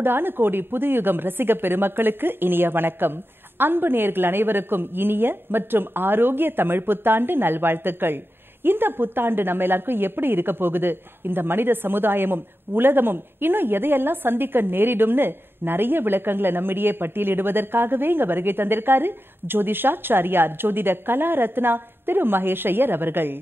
கோடானு கோடி புதுயுகம் ரசிக பெருமக்களுக்கு இனிய வணக்கம். அன்பு நேர்கள் அனைவருக்கும் இனிய மற்றும் ஆரோக்கிய தமிழ் புத்தாண்டு நல்வாழ்த்துக்கள். இந்த புத்தாண்டு நம்ம எல்லாருக்கும் எப்படி இருக்க போகுது? இந்த மனித சமுதாயமும் உலகமும் இன்னும் எதையெல்லாம் சந்திக்க நேரிடும்னு நிறைய விளக்கங்களை நம்மிடையே பட்டியலிடுவதற்காகவே இங்க வருகை தந்திருக்காரு ஜோதிஷாச்சாரியார் ஜோதிட கலா ரத்னா திரு மகேஷ் ஐயர் அவர்கள்.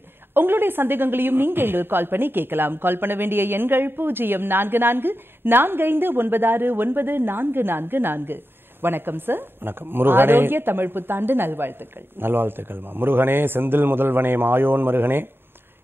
உங்களுடைய சந்தேகங்களையும் நீங்க எங்களுக்கு கால் பண்ணி கேட்கலாம். கால் பண்ண வேண்டிய எண்கள் பூஜ்ஜியம் நான்கு நான்கு நான்கு ஐந்து ஒன்பதாறு ஒன்பது நான்கு நான்கு நான்கு. வணக்கம் சார் வணக்கம். முருகனே. ஆரோக்கிய தமிழ் புத்தாண்டு நல்வாழ்த்துக்கள். நல்வாழ்த்துக்கள்மா முருகனே செந்தில் முதல்வனே மாயோன் மருகனே.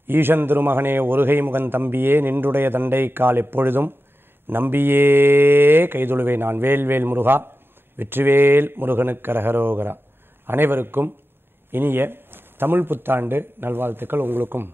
ஈசன் திருமகனே ஒருகை முகன் தம்பியே நின்றுடைய தண்டை கால் எப்பொழுதும் நம்பியே கைதொழுவே நான். வேல்வேல் முருகா வெற்றிவேல் முருகனுக்கு கரகரோகரா அனைவருக்கும் இனிய தமிழ் புத்தாண்டு நல்வாழ்த்துக்கள் உங்களுக்கும்.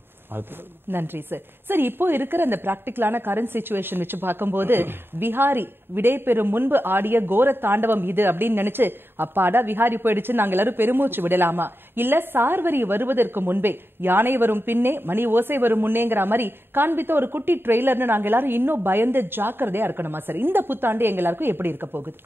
நன்றி சார். சார் இப்போ இருக்கிற அந்த பிராக்டிக்கலான கரண்ட் சுச்சுவேஷன் வச்சு பார்க்கும்போது விஹாரி விடை பெறும் முன்பு ஆடிய கோர தாண்டவம் இது அப்படின்னு நினைச்சு அப்பாடா விஹாரி போயிடுச்சு நாங்க எல்லாரும் பெருமூச்சு விடலாமா? இல்ல சார்வரி வருவதற்கு முன்பே யானை வரும் பின்னே மணி ஓசை வரும் முன்னேங்கிற மாதிரி காண்பித்த ஒரு குட்டி ட்ரெய்லர்னு நாங்க எல்லாரும் இன்னும் பயந்து ஜாக்கிரதையா இருக்கணுமா சார்? இந்த புத்தாண்டு எங்க எல்லாருக்கும் எப்படி இருக்க போகுது?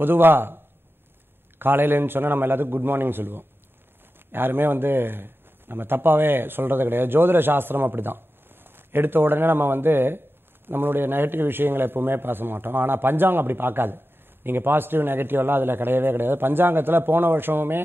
பொதுவாக காலையிலன்னு சொன்னால் நம்ம எல்லாத்துக்கும் குட் மார்னிங் சொல்லுவோம். யாருமே வந்து நம்ம தப்பாகவே சொல்கிறது கிடையாது. ஜோதிட சாஸ்திரம் அப்படி தான் எடுத்த உடனே நம்ம வந்து நம்மளுடைய நெகட்டிவ் விஷயங்களை எப்பவுமே பேச மாட்டோம். ஆனால் பஞ்சாங்கம் அப்படி பார்க்காது. நீங்கள் பாசிட்டிவ் நெகட்டிவெல்லாம் அதில் கிடையவே கிடையாது. பஞ்சாங்கத்தில் போன வருஷமுமே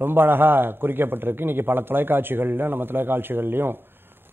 ரொம்ப அழகாக குறிக்கப்பட்டிருக்கு. இன்றைக்கி பல தொலைக்காட்சிகளிலும் நம்ம தொலைக்காட்சிகள்லையும்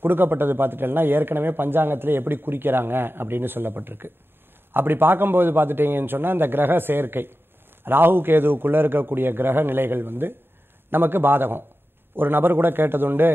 கொடுக்கப்பட்டது பார்த்துட்டேன்னா ஏற்கனவே பஞ்சாங்கத்தில் எப்படி குறிக்கிறாங்க அப்படின்னு சொல்லப்பட்டிருக்கு. அப்படி பார்க்கும்போது பார்த்துட்டீங்கன்னு சொன்னால் இந்த கிரக சேர்க்கை ராகு கேதுவுக்குள்ளே இருக்கக்கூடிய கிரக நிலைகள் வந்து நமக்கு பாதகம். ஒரு நபர் கூட கேட்டதுண்டு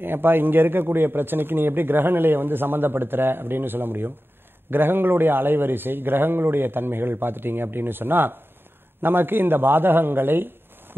ஏப்பா இங்கே இருக்கக்கூடிய பிரச்சனைக்கு நீ எப்படி கிரக நிலையை வந்து சம்மந்தப்படுத்துகிற அப்படின்னு சொல்ல முடியும். கிரகங்களுடைய அலைவரிசை கிரகங்களுடைய தன்மைகள் பார்த்துட்டீங்க அப்படின்னு சொன்னால் நமக்கு இந்த பாதகங்களை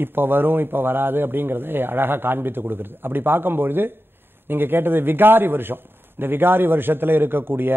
இப்போ வரும் இப்போ வராது அப்படிங்கிறத அழகாக காண்பித்து கொடுக்குறது. அப்படி பார்க்கும்பொழுது நீங்கள் கேட்டது விகாரி வருஷம். இந்த விகாரி வருஷத்தில் இருக்கக்கூடிய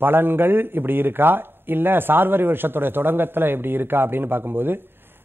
பலன்கள் இப்படி இருக்கா? இல்லை சார்வரி வருஷத்தோட தொடங்கத்தில் இப்படி இருக்கா அப்படின்னு பார்க்கும்போது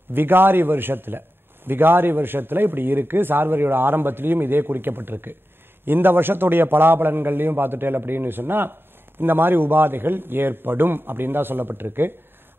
விகாரி வருஷத்தில் விகாரி வருஷத்தில் இப்படி இருக்கு சார்வரியோட ஆரம்பத்திலையும் இதே குறிக்கப்பட்டிருக்கு. இந்த வருஷத்துடைய பலாபலன்கள்லையும் பார்த்துட்டேன் அப்படின்னு சொன்னால் இந்த மாதிரி உபாதைகள் ஏற்படும் அப்படின்னு தான் சொல்லப்பட்டிருக்கு.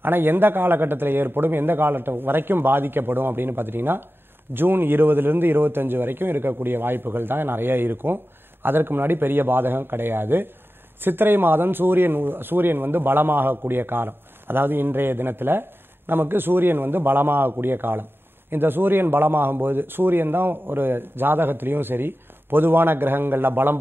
ஆனால் எந்த காலகட்டத்தில் ஏற்படும் எந்த காலகட்டம் வரைக்கும் பாதிக்கப்படும் அப்படின்னு பார்த்துட்டிங்கன்னா ஜூன் இருபதுலேருந்து இருபத்தஞ்சு வரைக்கும் இருக்கக்கூடிய வாய்ப்புகள் தான் நிறைய இருக்கும். அதற்கு முன்னாடி பெரிய பாதகம் கிடையாது. சித்திரை மாதம் சூரியன் உ- சூரியன் வந்து பலமாகக்கூடிய காலம். அதாவது இன்றைய தினத்தில் நமக்கு சூரியன் வந்து பலமாகக்கூடிய காலம். இந்த சூரியன் பலமாகும்போது சூரியன் தான் ஒரு ஜாதகத்திலையும் சரி பொதுவான கிரகங்களில் பலம்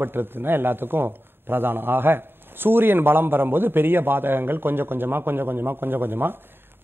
பெற்றதுன்னா எல்லாத்துக்கும் பிரதானம். ஆக சூரியன் பலம் பெறும்போது பெரிய பாதகங்கள் கொஞ்சம் கொஞ்சமாக கொஞ்சம் கொஞ்சமாக கொஞ்சம் கொஞ்சமாக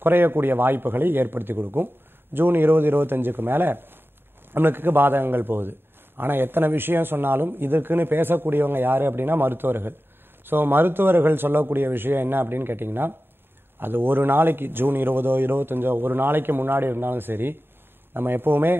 குறையக்கூடிய வாய்ப்புகளை ஏற்படுத்தி கொடுக்கும். ஜூன் இருபது இருபத்தஞ்சுக்கு மேலே நம்மளுக்கு பாதகங்கள் போகுது. ஆனால் எத்தனை விஷயம் சொன்னாலும் இதுக்குன்னு பேசக்கூடியவங்க யார் அப்படின்னா மருத்துவர்கள். ஸோ மருத்துவர்கள் சொல்லக்கூடிய விஷயம் என்ன அப்படின்னு கேட்டிங்கன்னா அது ஒரு நாளைக்கு ஜூன் இருபதோ இருபத்தஞ்சோ ஒரு நாளைக்கு முன்னாடி இருந்தாலும் சரி நம்ம எப்போவுமே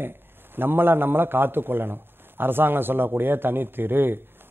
நம்மளை நம்மளை காத்துக்கொள்ளணும். அரசாங்கம் சொல்லக்கூடிய தனித்திரு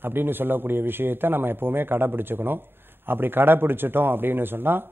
அப்படின்னு சொல்லக்கூடிய விஷயத்தை நம்ம எப்போவுமே கடைப்பிடிச்சிக்கணும் அப்படி கடைப்பிடிச்சிட்டோம் அப்படின்னு சொன்னால்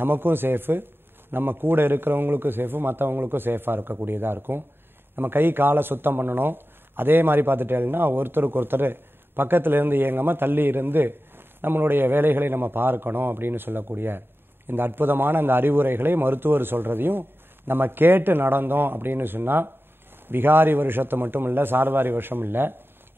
நமக்கும் சேஃபு நம்ம கூட இருக்கிறவங்களுக்கும் சேஃபு மற்றவங்களுக்கும் சேஃபாக இருக்கக்கூடியதாக இருக்கும். நம்ம கை காலை சுத்தம் பண்ணணும். அதே மாதிரி பார்த்துட்டேன்னா ஒருத்தருக்கு ஒருத்தர் பக்கத்துல இருந்து இயங்காமல் தள்ளி இருந்து நம்மளுடைய வேலைகளை நம்ம பார்க்கணும் அப்படின்னு சொல்லக்கூடிய இந்த அற்புதமான அந்த அறிவுரைகளை மருத்துவர் சொல்கிறதையும் நம்ம கேட்டு நடந்தோம் அப்படின்னு சொன்னால் விகாரி வருஷத்தை மட்டும் இல்லை சார்வாரி வருஷம் இல்லை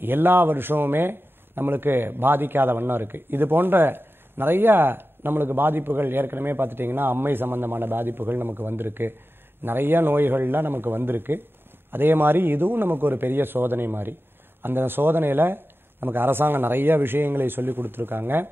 எல்லா வருஷமுமே நம்மளுக்கு பாதிக்காத வண்ணம் இருக்குது இது போன்ற நிறைய நம்மளுக்கு பாதிப்புகள் ஏற்கனவே பார்த்துட்டிங்கன்னா அம்மை சம்பந்தமான பாதிப்புகள் நமக்கு வந்திருக்கு. நிறைய நோய்கள்லாம் நமக்கு வந்திருக்கு. அதே மாதிரி இதுவும் நமக்கு ஒரு பெரிய சோதனை மாதிரி. அந்த சோதனையில் நமக்கு அரசாங்கம் நிறைய விஷயங்களை சொல்லி கொடுத்துருக்காங்க.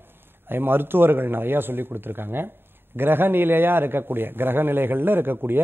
அதே மருத்துவர்கள் நிறையா சொல்லி கொடுத்துருக்காங்க. கிரகநிலையாக இருக்கக்கூடிய கிரகநிலைகளில் இருக்கக்கூடிய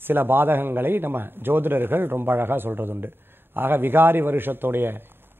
சில பாதகங்களை நம்ம ஜோதிடர்கள் ரொம்ப அழகாக சொல்கிறது உண்டு ஆக விகாரி வருஷத்துடைய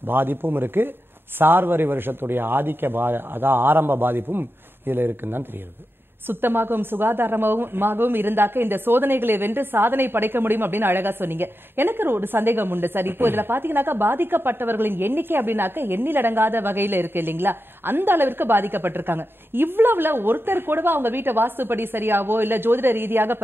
பாதிப்பும் இருக்குது சார்வரி வருஷத்துடைய ஆதிக்க பா அதான் ஆரம்ப பாதிப்பும் இதில் இருக்குன்னு தான் தெரிகிறது. சுத்தமாகவும் சுகாதாரமாகவும் இருந்தாக்க இந்த சோதனைகளை வென்று சாதனை படைக்க முடியும் அப்படின்னு அழகா சொன்னீங்க. எனக்கு ஒரு சந்தேகம் உண்டு சார். இப்போ இதுல பாத்தீங்கன்னாக்கா பாதிக்கப்பட்டவர்களின் எண்ணிக்கை அப்படின்னாக்க எண்ணிலடங்காத வகையில இருக்கு இல்லைங்களா? அந்த அளவிற்கு பாதிக்கப்பட்டிருக்காங்க. இவ்வளவுல ஒருத்தர் கூடவா அவங்க வீட்டை வாஸ்துப்படி சரியாவோ இல்ல ஜோதிட ரீதியாக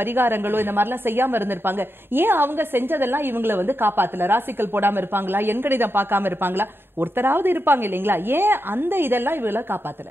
பரிகாரங்களோ இந்த மாதிரிலாம் செய்யாம இருந்திருப்பாங்க? ஏன் அவங்க செஞ்சதெல்லாம் இவங்களை வந்து காப்பாத்தல? ராசிக்கல் போடாம இருப்பாங்களா? எண்கணிதம் பார்க்காம இருப்பாங்களா? ஒருத்தராவது இருப்பாங்க இல்லைங்களா? ஏன் அந்த இதெல்லாம் இவங்களை காப்பாத்தல?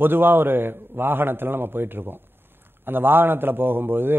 பொதுவாக ஒரு வாகனத்தில் நம்ம போயிட்டுருக்கோம். அந்த வாகனத்தில் போகும்போது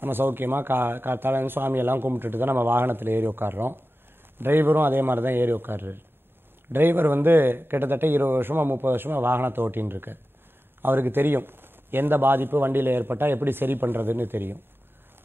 நம்ம சௌக்கியமாக கா காத்தால சுவாமியெல்லாம் கும்பிட்டுட்டு தான் நம்ம வாகனத்தில் ஏறி உட்காடுறோம் டிரைவரும் அதே மாதிரி தான் ஏறி உட்காடுறாரு டிரைவர் வந்து கிட்டத்தட்ட இருபது வருஷமாக முப்பது வருஷமாக வாகனத்தை ஓட்டின்னு இருக்கார் அவருக்கு தெரியும் எந்த பாதிப்பு வண்டியில் ஏற்பட்டால் எப்படி சரி பண்ணுறதுன்னு தெரியும்.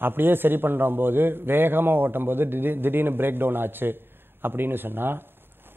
அப்படியே சரி பண்ணுறம்போது வேகமாக ஓட்டும்போது திடீர் திடீர்னு பிரேக் டவுன் ஆச்சு அப்படின்னு சொன்னால்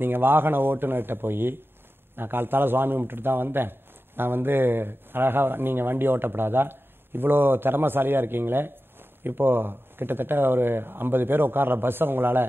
நீங்கள் வாகன ஓட்டுநர்கிட்ட போய் நான் காலத்தால் சுவாமி கும்பிட்டுட்டு தான் வந்தேன். நான் வந்து அழகாக நீங்கள் வண்டி ஓட்டப்படாதா? இவ்வளோ திறமசாலியாக இருக்கீங்களே. இப்போது கிட்டத்தட்ட ஒரு ஐம்பது பேர் உட்கார்ற பஸ்ஸை உங்களால்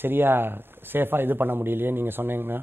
சரியாக சேஃபாக இது பண்ண முடியலையே நீங்கள் சொன்னீங்கன்னா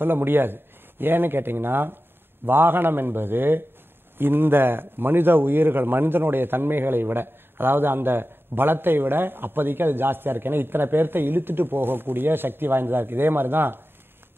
சொல்ல முடியாது. ஏன்னு கேட்டிங்கன்னா வாகனம் என்பது இந்த மனித உயிர்கள் மனிதனுடைய தன்மைகளை விட அதாவது அந்த பலத்தை விட அப்போதைக்கு அது ஜாஸ்தியாக இருக்குது ஏன்னா இத்தனை பேர்த்த இழுத்துட்டு போகக்கூடிய சக்தி வாய்ந்ததாக இருக்குது இதே மாதிரி தான்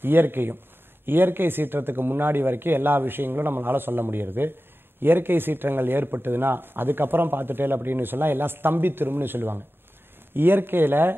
இயற்கையும். இயற்கை சீற்றத்துக்கு முன்னாடி வரைக்கும் எல்லா விஷயங்களும் நம்மளால் சொல்ல முடியறது. இயற்கை சீற்றங்கள் ஏற்பட்டதுன்னா அதுக்கப்புறம் பார்த்துட்டேல் அப்படின்னு சொன்னால் எல்லாம் ஸ்தம்பி திரும்புன்னு சொல்லுவாங்க. இயற்கையில்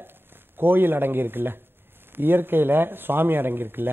கோயில் அடங்கியிருக்குல்ல. இயற்கையில் சுவாமி அடங்கியிருக்குல்ல.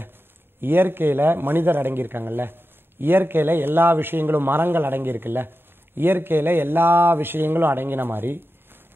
இயற்கையில் மனிதர் அடங்கியிருக்காங்கல்ல. இயற்கையில் எல்லா விஷயங்களும் மரங்கள் அடங்கியிருக்குல்ல. இயற்கையில் எல்லா விஷயங்களும் அடங்கின மாதிரி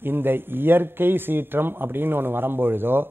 இந்த இயற்கை சீற்றம் அப்படின்னு ஒன்று வரும்பொழுதோ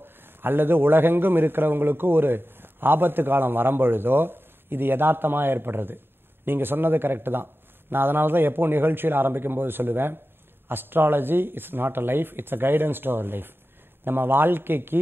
அல்லது உலகெங்கும் இருக்கிறவங்களுக்கு ஒரு ஆபத்து காலம் வரும்பொழுதோ இது யதார்த்தமாக ஏற்படுறது. நீங்கள் சொன்னது கரெக்டு தான். நான் அதனால தான் எப்போ நிகழ்ச்சியில் ஆரம்பிக்கும் போது சொல்லுவேன் astrology it's not a life it's a guidance to our life நம்ம வாழ்க்கைக்கு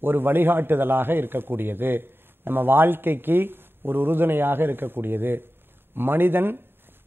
ஒரு வழிகாட்டுதலாக இருக்கக்கூடியது. நம்ம வாழ்க்கைக்கு ஒரு உறுதுணையாக இருக்கக்கூடியது. மனிதன்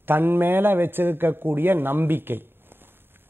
தன் மேலே வச்சிருக்கக்கூடிய நம்பிக்கை.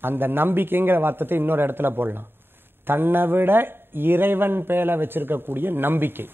அந்த நம்பிக்கைங்கிற வார்த்தத்தை இன்னொரு இடத்துல போடலாம். தன்னை விட இறைவன் பேல வச்சிருக்கக்கூடிய நம்பிக்கை.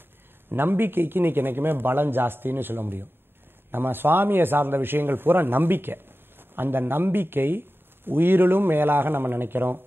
நம்பிக்கைக்கு இன்னைக்கு என்னைக்குமே பலம் ஜாஸ்தின்னு சொல்ல முடியும். நம்ம சுவாமியை சார்ந்த விஷயங்கள் பூரா நம்பிக்கை. அந்த நம்பிக்கை உயிரிலும் மேலாக நம்ம நினைக்கிறோம்.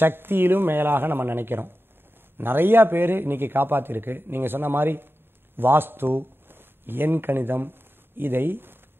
சக்தியிலும் மேலாக நம்ம நினைக்கிறோம். நிறையா பேர் இன்றைக்கி காப்பாற்றிருக்கு நீங்கள் சொன்ன மாதிரி வாஸ்து எண் கணிதம் இதை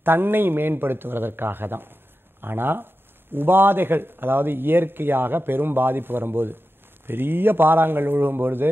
தன்னை மேம்படுத்துவதற்காக தான். ஆனால் உபாதைகள் அதாவது இயற்கையாக பெரும் பாதிப்பு வரும்போது பெரிய பாறாங்கல் விழுகும்பொழுது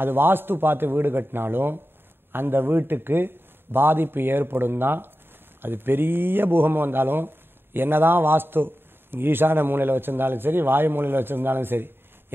அது வாஸ்து பார்த்து வீடு கட்டினாலும் அந்த வீட்டுக்கு பாதிப்பு ஏற்படும் தான் அது பெரிய பூகம்பம் வந்தாலும் என்னதான் வாஸ்து ஈசான மூலையில் வச்சிருந்தாலும் சரி வாயு மூலையில் வச்சிருந்தாலும் சரி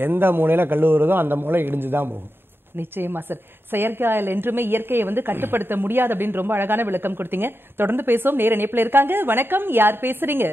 எந்த மூலையில் கல் வருதோ அந்த மூலை இடிஞ்சு தான் போகும். நிச்சயமா சார் செயற்கையால் என்றுமே இயற்கையை வந்து கட்டுப்படுத்த முடியாது அப்படின்னு ரொம்ப அழகான விளக்கம் கொடுத்தீங்க. தொடர்ந்து பேசுவோம். நேர இணைப்புல இருக்காங்க. வணக்கம். யார் பேசுறீங்க?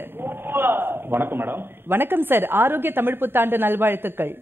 வணக்கம் மேடம் வணக்கம் சார் ஆரோக்கிய தமிழ் புத்தாண்டு நல்வாழ்த்துக்கள்.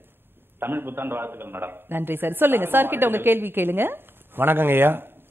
தமிழ் புத்தாண்டு வாழ்த்துக்கள் மேடம். நன்றி சார். சொல்லுங்க சார் கிட்ட உங்க கேள்வி கேளுங்க. வணக்கங்க ஐயா.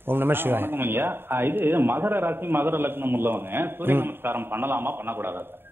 ஓம் நம சிவாய். வணக்கம் ஐயா. இது மகர ராசி மகர லக்னம் உள்ளவங்க சூரிய நமஸ்காரம் பண்ணலாமா பண்ணக்கூடாதா சார்?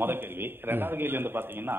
முத கேள்வி. ரெண்டாவது கேள்வி வந்து பாத்தீங்கன்னா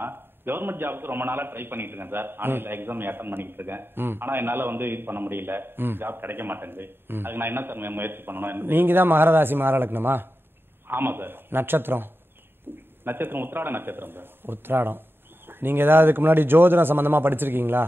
கவர்மெண்ட் ஜாப்க்கு ரொம்ப நாளா ட்ரை பண்ணிட்டு இருக்கேன் சார். ஆன்லைன்ல எக்ஸாம் அட்டன் பண்ணிட்டு இருக்கேன். ஆனா என்னால வந்து இது பண்ண முடியல. ஜாப் கிடைக்க மாட்டேங்குது. அதுக்கு நான் என்ன சார் முயற்சி பண்ணணும் நீங்கள் தான் மகர ராசி மகர லக்னமா? ஆமா சார். நட்சத்திரம். நட்சத்திரம் உத்திராட நட்சத்திரம் சார். உத்திராடம். நீங்கள் ஏதாவது இதுக்கு முன்னாடி ஜோதிடம் சம்மந்தமாக படிச்சிருக்கீங்களா?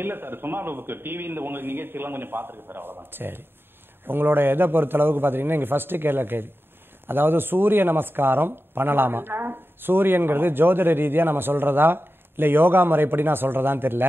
இல்ல சார் சும்மா டிவி இந்த உங்க நிகழ்ச்சி எல்லாம் கொஞ்சம் பாத்துருக்கு சார் அவ்வளவுதான். சரி. உங்களோட இதை பொறுத்தளவுக்கு பார்த்தீங்கன்னா இங்கே ஃபஸ்ட்டு கேள்வி கேள்வி அதாவது சூரிய நமஸ்காரம் பண்ணலாமா? சூரியன்கிறது ஜோதிட ரீதியாக நம்ம சொல்கிறதா இல்லை யோகா முறைப்படி நான் சொல்கிறதான்னு தெரியல.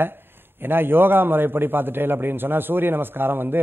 ஏன்னா யோகா முறைப்படி பார்த்துட்டேன் அப்படின்னு சொன்னால் சூரிய நமஸ்காரம் வந்து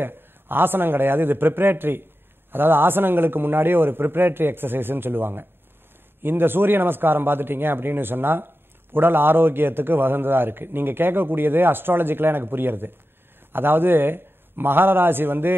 ஆசனம் கிடையாது. இது ப்ரிப்ரேட்ரி அதாவது ஆசனங்களுக்கு முன்னாடியே ஒரு ப்ரிப்ரேட்ரி எக்ஸசைஸ்ன்னு சொல்லுவாங்க. இந்த சூரிய நமஸ்காரம் பார்த்துட்டீங்க அப்படின்னு சொன்னால் உடல் ஆரோக்கியத்துக்கு வகுந்ததாக இருக்குது நீங்கள் கேட்கக்கூடியது அஸ்ட்ராலஜிக்கலாக எனக்கு புரியுறது. அதாவது மகர ராசி வந்து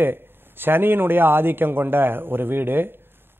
சனியினுடைய ஆதிக்கம் கொண்ட ஒரு வீடு.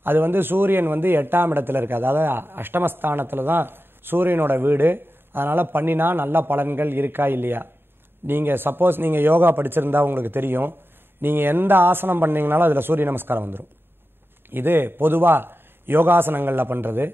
அது வந்து சூரியன் வந்து எட்டாம் இடத்துல இருக்குது அதாவது அஷ்டமஸ்தானத்தில் தான் சூரியனோட வீடு. அதனால் பண்ணினா நல்ல பலன்கள் இருக்கா இல்லையா? நீங்கள் சப்போஸ் நீங்கள் யோகா படிச்சிருந்தா உங்களுக்கு தெரியும். நீங்கள் எந்த ஆசனம் பண்ணீங்கனாலும் அதில் சூரிய நமஸ்காரம் வந்துடும் இது பொதுவாக யோகாசனங்களில் பண்ணுறது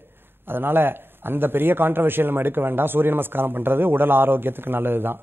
அதனால் அந்த பெரிய கான்ட்ரவர்ஷியல் நம்ம எடுக்க வேண்டாம். சூரிய நமஸ்காரம் பண்ணுறது உடல் ஆரோக்கியத்துக்கு நல்லது தான்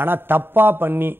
ஆனால் தப்பாக பண்ணி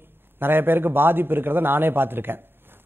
நிறைய பேருக்கு பாதிப்பு இருக்கிறத நானே பார்த்துருக்கேன்.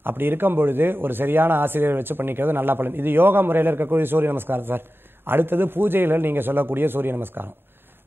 அப்படி இருக்கும் பொழுது ஒரு சரியான ஆசிரியர் வச்சு பண்ணிக்கிறது நல்லா பலன். இது யோகா முறையில் இருக்கக்கூடிய சூரிய நமஸ்காரம் சார். அடுத்தது பூஜையில் நீங்கள் சொல்லக்கூடிய சூரிய நமஸ்காரம்.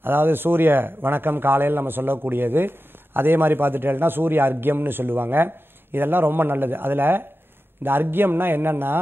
அதாவது சூரிய வணக்கம் காலையில் நம்ம சொல்லக்கூடியது. அதே மாதிரி பார்த்துட்டேன்னா சூரிய அர்க்கியம்னு சொல்லுவாங்க. இதெல்லாம் ரொம்ப நல்லது. அதில் இந்த அர்க்கியம்னா என்னென்னா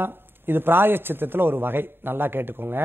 இது பிராயச்சித்தத்தில் ஒரு வகை. நல்லா கேட்டுக்கோங்க.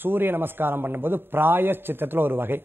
சூரிய நமஸ்காரம் பண்ணும்போது பிராயச்சித்தத்தில் ஒரு வகை.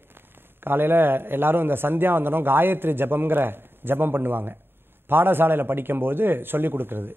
காலையில் எல்லாரும் இந்த சந்தியாவந்தனம் காயத்ரி ஜபம்ங்கிற ஜபம் பண்ணுவாங்க. பாடசாலையில் படிக்கும்போது சொல்லி கொடுக்கறது.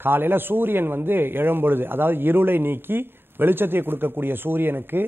காலையில் சூரியன் வந்து எழும்பொழுது அதாவது இருளை நீக்கி வெளிச்சத்தை கொடுக்கக்கூடிய சூரியனுக்கு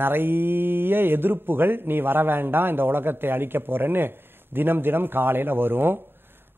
நிறைய எதிர்ப்புகள் நீ வர வேண்டாம் இந்த உலகத்தை அழிக்க போகிறேன்னு தினம் தினம் காலையில் வரும்.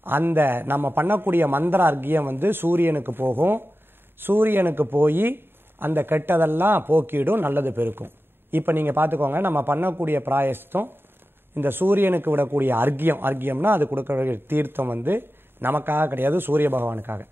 அந்த நம்ம பண்ணக்கூடிய மந்திர அர்க்கியம் வந்து சூரியனுக்கு போகும். சூரியனுக்கு போய் அந்த கெட்டதெல்லாம் போக்கிடும் நல்லது பெருக்கும். இப்போ நீங்கள் பார்த்துக்கோங்க நம்ம பண்ணக்கூடிய பிராயஸ்தம் இந்த சூரியனுக்கு விடக்கூடிய அர்க்கியம் அர்க்கியம்னா அது கொடுக்கக்கூடிய தீர்த்தம் வந்து நமக்காக கிடையாது சூரிய பகவானுக்காக.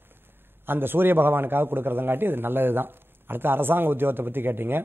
அந்த சூரிய பகவானுக்காக கொடுக்குறதங்காட்டி இது நல்லது தான் அடுத்து அரசாங்க உத்தியோகத்தை பற்றி கேட்டிங்க.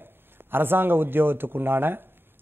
அரசாங்க உத்தியோகத்துக்குண்டான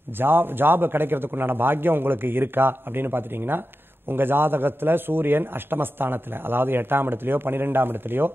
ஜாப் ஜாப் கிடைக்கிறதுக்குண்டான பாக்கியம் உங்களுக்கு இருக்கா அப்படின்னு பார்த்துட்டிங்கன்னா உங்கள் ஜாதகத்தில் சூரியன் அஷ்டமஸ்தானத்தில் அதாவது எட்டாம் இடத்துலையோ பன்னிரெண்டாம் இடத்துலையோ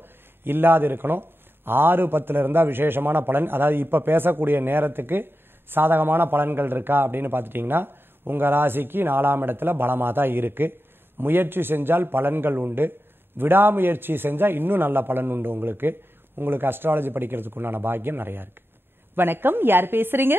இல்லாது இருக்கணும். ஆறு பத்தில் இருந்தால் விசேஷமான பலன். அதாவது இப்போ பேசக்கூடிய நேரத்துக்கு சாதகமான பலன்கள் இருக்கா அப்படின்னு பார்த்துட்டிங்கன்னா உங்கள் ராசிக்கு நாலாம் இடத்துல பலமாக தான் இருக்குது முயற்சி செஞ்சால் பலன்கள் உண்டு. விடாமுயற்சி செஞ்சால் இன்னும் நல்ல பலன் உண்டு உங்களுக்கு. உங்களுக்கு அஸ்ட்ராலஜி படிக்கிறதுக்கு உண்டான பாக்கியம் நிறையா இருக்குது வணக்கம். யார் பேசுறீங்க?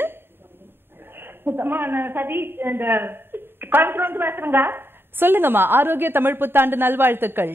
சொல்லுங்கம்மா. ஆரோக்கிய தமிழ் புத்தாண்டு நல்வாழ்த்துக்கள்.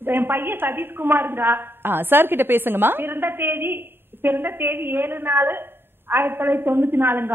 என் பையன் சதீஷ்குமாருங்கா ஆ சார் கிட்ட பேசுங்கம்மா. பிறந்த தேதி பிறந்த தேதி ஏழு நாலு ஆயிரத்தி தொள்ளாயிரத்தி தொண்ணூத்தி நாலுங்க.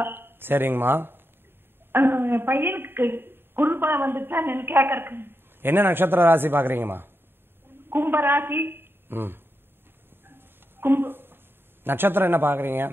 சரிங்கம்மா. பையனுக்கு குருபலம் வந்துச்சா நான் கேட்கறக்கு என்ன நட்சத்திர ராசி பார்க்குறீங்கம்மா கும்பராசி ம். கும்ப நட்சத்திரம் என்ன பார்க்குறீங்க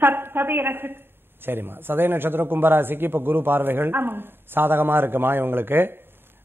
சத்- சதய நட்சத்திரம். சரிம்மா. சதய நட்சத்திரம் கும்பராசிக்கு இப்போ குரு பார்வைகள் சாதகமாக இருக்குமா இவங்களுக்கு?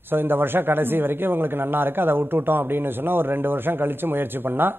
ஸோ இந்த வருஷம் கடைசி வரைக்கும் இவங்களுக்கு நல்லா இருக்குது அதை விட்டுவிட்டோம் அப்படின்னு சொன்னால் ஒரு ரெண்டு வருஷம் கழித்து முயற்சி பண்ணால்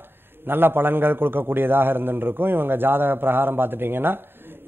நல்ல பலன்கள் கொடுக்கக்கூடியதாக இருந்துருக்கும். இவங்க ஜாதக பிரகாரம் பார்த்துட்டிங்கன்னா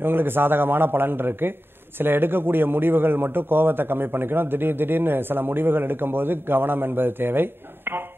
இவங்களுக்கு சாதகமான பலன் இருக்குது சில எடுக்கக்கூடிய முடிவுகள் மட்டும் கோபத்தை கம்மி பண்ணிக்கணும். திடீர் திடீர்னு சில முடிவுகள் எடுக்கும்போது கவனம் என்பது தேவை.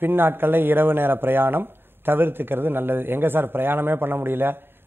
பின் நாட்களில் இரவு நேர பிரயாணம் தவிர்த்துக்கிறது நல்லது. எங்கே சார் பிரயாணமே பண்ண முடியல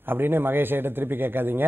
அப்படின்னு மகேஷையிட்ட திருப்பி கேட்காதீங்க.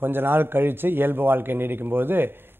கொஞ்ச நாள் கழித்து இயல்பு வாழ்க்கை நீடிக்கும்போது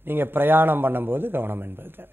நீங்கள் பிரயாணம் பண்ணும்போது கவனம் என்பது தேவை.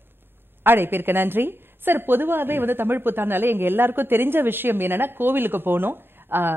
அழைப்பிற்கு நன்றி. சார் பொதுவாகவே வந்து தமிழ் புத்தாண்டாலே எங்க எல்லாருக்கும் தெரிஞ்ச விஷயம் என்னன்னா கோவிலுக்கு போகணும்.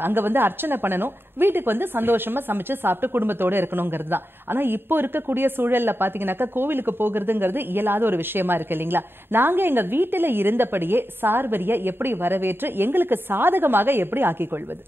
அங்க வந்து அர்ச்சனை பண்ணணும். வீட்டுக்கு வந்து சந்தோஷமா சமைச்சு சாப்பிட்டு குடும்பத்தோட இருக்கணுங்கிறது தான். ஆனா இப்போ இருக்கக்கூடிய சூழல்ல பாத்தீங்கன்னாக்கா கோவிலுக்கு போகிறதுங்கிறது இயலாத ஒரு விஷயமா இருக்கு இல்லைங்களா? நாங்க எங்க வீட்டுல இருந்தபடியே சார்வரிய எப்படி வரவேற்று எங்களுக்கு சாதகமாக எப்படி ஆக்கிக் கொள்வது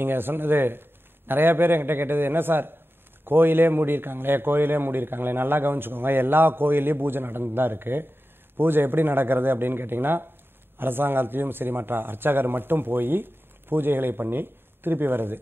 நீங்கள் சொன்னது நிறைய பேர் என்கிட்ட கேட்டது என்ன சார்? கோயிலே மூடி இருக்காங்களே கோயிலே மூடி இருக்காங்களே நல்லா கவனிச்சுக்கோங்க. எல்லா கோயிலையும் பூஜை நடந்து தான் இருக்குது பூஜை எப்படி நடக்கிறது அப்படின்னு கேட்டிங்கன்னா அரசாங்கத்திலையும் சரி மற்ற அர்ச்சகர் மட்டும் போய் பூஜைகளை பண்ணி திருப்பி வருது.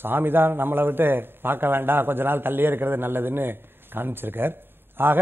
சாமி தான் நம்மளை விட்டு பார்க்க வேண்டாம் கொஞ்ச நாள் தள்ளியே இருக்கிறது நல்லதுன்னு காமிச்சிருக்கார் ஆக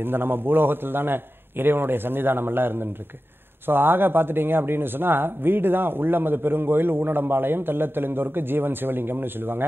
இந்த நம்ம பூலோகத்தில் தானே இறைவனுடைய சன்னிதானம் எல்லாம் இருந்துருக்கு ஸோ ஆக பார்த்துட்டீங்க அப்படின்னு சொன்னால் வீடு தான் உள்ளமது பெருங்கோயில் ஊனடம்பாளையம் தெல்ல தெளிந்தோருக்கு ஜீவன் சிவலிங்கம்னு சொல்லுவாங்க.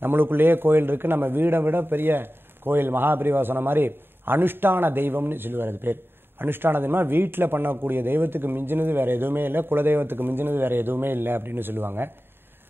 நம்மளுக்குள்ளேயே கோயில் இருக்குது நம்ம வீடை விட பெரிய கோயில் மகாபிரிவா சொன்ன மாதிரி அனுஷ்டான தெய்வம்னு சொல்லுவார் அது பேர். அனுஷ்டான தெய்வம் வீட்டில் பண்ணக்கூடிய தெய்வத்துக்கு மிஞ்சினது வேறு எதுவுமே இல்லை குலதெய்வத்துக்கு மிஞ்சினது வேறு எதுவுமே இல்லை அப்படின்னு சொல்லுவாங்க.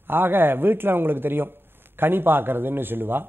ஆக வீட்டில் அவங்களுக்கு தெரியும் கனி பார்க்கறதுன்னு சொல்லுவாள்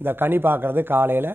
இந்த கனி பார்க்குறது காலையில்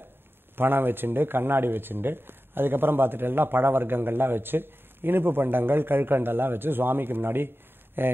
பணம் வச்சுண்டு கண்ணாடி வச்சுண்டு அதுக்கப்புறம் பார்த்துட்டேன்னா பழ வர்க்கங்கள்லாம் வச்சு இனிப்பு பண்டங்கள் கழுக்கண்டெல்லாம் வச்சு சுவாமிக்கு முன்னாடி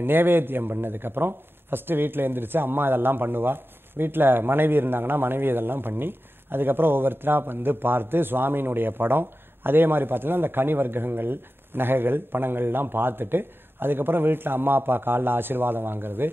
நேவேத்தியம் பண்ணதுக்கப்புறம் ஃபஸ்ட்டு வீட்டில் எழுந்திரிச்சு அம்மா இதெல்லாம் பண்ணுவாள் வீட்டில் மனைவி இருந்தாங்கன்னா மனைவி இதெல்லாம் பண்ணி அதுக்கப்புறம் ஒவ்வொருத்தராக வந்து பார்த்து சுவாமியினுடைய படம் அதே மாதிரி பார்த்தீங்கன்னா அந்த கனி வர்க்கங்கள் நகைகள் பணங்கள்லாம் பார்த்துட்டு அதுக்கப்புறம் வீட்டில் அம்மா அப்பா காலில் ஆசீர்வாதம் வாங்குறது.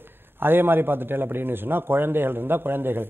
அதே மாதிரி பார்த்துட்டேன் அப்படின்னு சொன்னால் குழந்தைகள் இருந்தால் குழந்தைகள்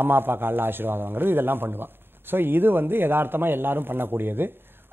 அம்மா அப்பா காலில் ஆசீர்வாதம் வாங்குறது இதெல்லாம் பண்ணுவான். ஸோ இது வந்து யதார்த்தமாக எல்லாரும் பண்ணக்கூடியது.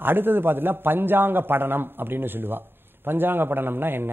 அடுத்தது பார்த்தீங்கன்னா பஞ்சாங்க படனம் அப்படின்னு சொல்லுவாள் பஞ்சாங்க படனம்னா என்ன?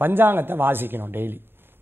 பஞ்சாங்கத்தை வாசிக்கணும் டெய்லி.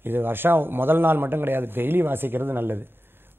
இது வருஷம் முதல் நாள் மட்டும் கிடையாது டெய்லி வாசிக்கிறது நல்லது.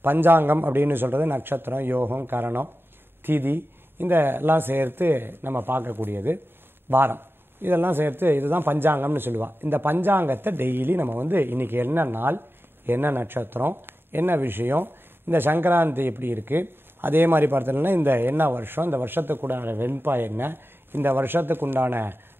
பஞ்சாங்கம் அப்படின்னு சொல்கிறது நட்சத்திரம் யோகம் கரணம் திதி இந்த எல்லாம் சேர்த்து நம்ம பார்க்கக்கூடியது வாரம். இதெல்லாம் சேர்த்து இதுதான் பஞ்சாங்கம்னு சொல்லுவாள் இந்த பஞ்சாங்கத்தை டெய்லி நம்ம வந்து இன்னைக்கு என்ன நாள் என்ன நட்சத்திரம் என்ன விஷயம் இந்த சங்கராந்தி எப்படி இருக்குது அதே மாதிரி பார்த்தோம்னா இந்த என்ன வருஷம் இந்த வருஷத்துக்குண்டான வெண்பா என்ன இந்த வருஷத்துக்குண்டான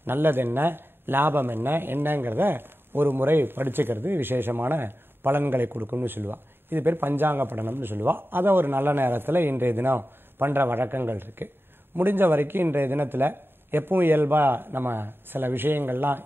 நல்லது என்ன லாபம் என்ன என்னங்கிறத ஒரு முறை படிச்சுக்கிறது விசேஷமான பலன்களை கொடுக்கும்னு சொல்லுவாள் இது பேர் பஞ்சாங்க படனம்னு சொல்லுவாள் அதை ஒரு நல்ல நேரத்தில் இன்றைய தினம் பண்ணுற வழக்கங்கள் இருக்குது முடிஞ்ச வரைக்கும் இன்றைய தினத்தில் எப்பவும் இயல்பாக நம்ம சில விஷயங்கள்லாம்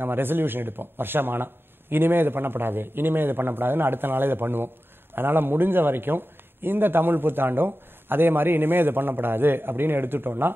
நம்ம ரெசல்யூஷன் எடுப்போம். வருஷமானால் இனிமேல் இது பண்ணப்படாது. இனிமேல் இது பண்ணப்படாதுன்னு அடுத்த நாளே இதை பண்ணுவோம். அதனால் முடிஞ்ச வரைக்கும் இந்த தமிழ் புத்தாண்டும் அதே மாதிரி இனிமேல் இது பண்ணப்படாது அப்படின்னு எடுத்துட்டோம்னா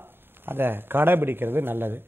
அதை கடைபிடிக்கிறது நல்லது.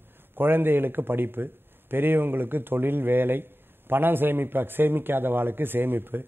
குழந்தைகளுக்கு படிப்பு பெரியவங்களுக்கு தொழில் வேலை பணம் சேமிப்ப சேமிக்காதவாளுக்கு சேமிப்பு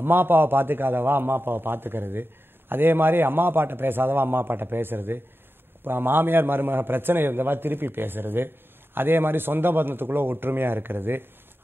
அம்மா அப்பாவை பார்த்துக்காதவா அம்மா அப்பாவை பார்த்துக்கிறது. அதே மாதிரி அம்மா அப்பாட்ட பேசாதவா அம்மா அப்பாட்ட பேசுகிறது இப்போ மாமியார் மருமக பிரச்சனை இருந்தவா திருப்பி பேசுகிறது அதே மாதிரி சொந்த பந்தத்துக்குள்ளே ஒற்றுமையாக இருக்கிறது.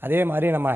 அதே மாதிரி நம்ம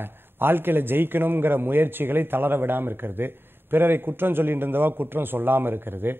வாழ்க்கையில் ஜெயிக்கணுங்கிற முயற்சிகளை தளர விடாமல் இருக்கிறது. பிறரை குற்றம் சொல்லிட்டு இருந்தவா குற்றம் சொல்லாமல் இருக்கிறது.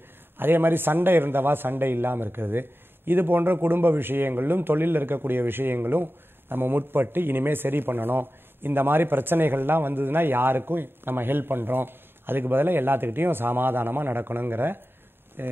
அதே மாதிரி சண்டை இருந்தவா சண்டை இல்லாமல் இருக்கிறது. இது போன்ற குடும்ப விஷயங்களும் தொழிலில் இருக்கக்கூடிய விஷயங்களும் நம்ம முற்பட்டு இனிமேல் சரி பண்ணணும். இந்த மாதிரி பிரச்சனைகள்லாம் வந்ததுன்னா யாருக்கும் நம்ம ஹெல்ப் பண்ணுறோம் அதுக்கு பதிலாக எல்லாத்துக்கிட்டையும் சமாதானமாக நடக்கணுங்கிற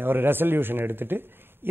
ஒரு ரெசல்யூஷன் எடுத்துட்டு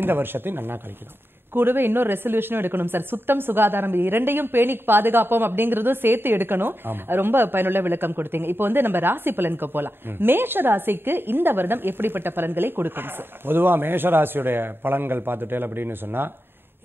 இந்த வருஷத்தை நன்னா கழிக்கணும். கூடவே இன்னொரு ரெசல்யூஷனும் எடுக்கணும் சார். சுத்தம் சுகாதாரம் இரண்டையும் பேணி பாதுகாப்போம் அப்படிங்கறதும் சேர்த்து எடுக்கணும். ரொம்ப பயனுள்ள விளக்கம் கொடுத்தீங்க. இப்போ வந்து நம்ம ராசி பலனுக்கு போலாம். மேஷ ராசிக்கு இந்த வருடம் எப்படிப்பட்ட பலன்களை கொடுக்கும் சார்? பொதுவாக மேஷராசியுடைய பலன்கள் பார்த்துட்டேன் அப்படின்னு சொன்னால்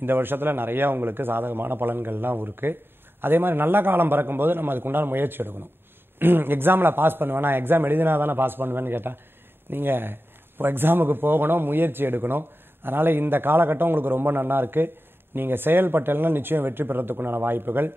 இந்த வருஷத்தில் நிறையா உங்களுக்கு சாதகமான பலன்கள்லாம் இருக்குது அதே மாதிரி நல்ல காலம் பிறக்கும்போது நம்ம அதுக்குண்டான முயற்சி எடுக்கணும். எக்ஸாமில் பாஸ் பண்ணுவேன்? எக்ஸாம் எழுதினா தானே பாஸ் பண்ணுவேன்னு கேட்டால் நீங்கள் இப்போ எக்ஸாமுக்கு போகணும் முயற்சி எடுக்கணும். அதனால் இந்த காலகட்டம் உங்களுக்கு ரொம்ப நல்லா இருக்குது நீங்கள் செயல்பட்டேன்னா நிச்சயம் வெற்றி பெறத்துக்குண்டான வாய்ப்புகள்.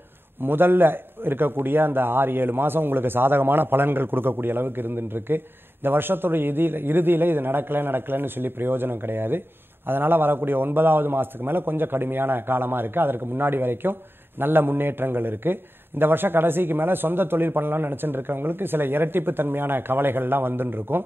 முதல்ல இருக்கக்கூடிய அந்த ஆறு ஏழு மாதம் உங்களுக்கு சாதகமான பலன்கள் கொடுக்கக்கூடிய அளவுக்கு இருந்துட்டுருக்கு இந்த வருஷத்தோட இறுதியில் இறுதியில் இது நடக்கலை நடக்கலைன்னு சொல்லி பிரயோஜனம் கிடையாது. அதனால் வரக்கூடிய ஒன்பதாவது மாதத்துக்கு மேலே கொஞ்சம் கடுமையான காலமாக இருக்குது அதற்கு முன்னாடி வரைக்கும் நல்ல முன்னேற்றங்கள் இருக்குது இந்த வருஷம் கடைசிக்கு மேலே சொந்த தொழில் பண்ணலாம்னு நினச்சிட்டு இருக்கவங்களுக்கு சில இரட்டிப்பு தன்மையான கவலைகள்லாம் வந்துன்னு இருக்கும்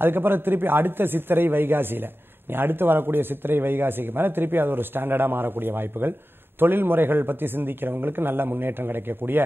அதுக்கப்புறம் திருப்பி அடுத்த சித்திரை வைகாசியில் நீ அடுத்து வரக்கூடிய சித்திரை வைகாசிக்கு மேலே திருப்பி அது ஒரு ஸ்டாண்டர்டாக மாறக்கூடிய வாய்ப்புகள். தொழில் முறைகள் பற்றி சிந்திக்கிறவங்களுக்கு நல்ல முன்னேற்றம் கிடைக்கக்கூடிய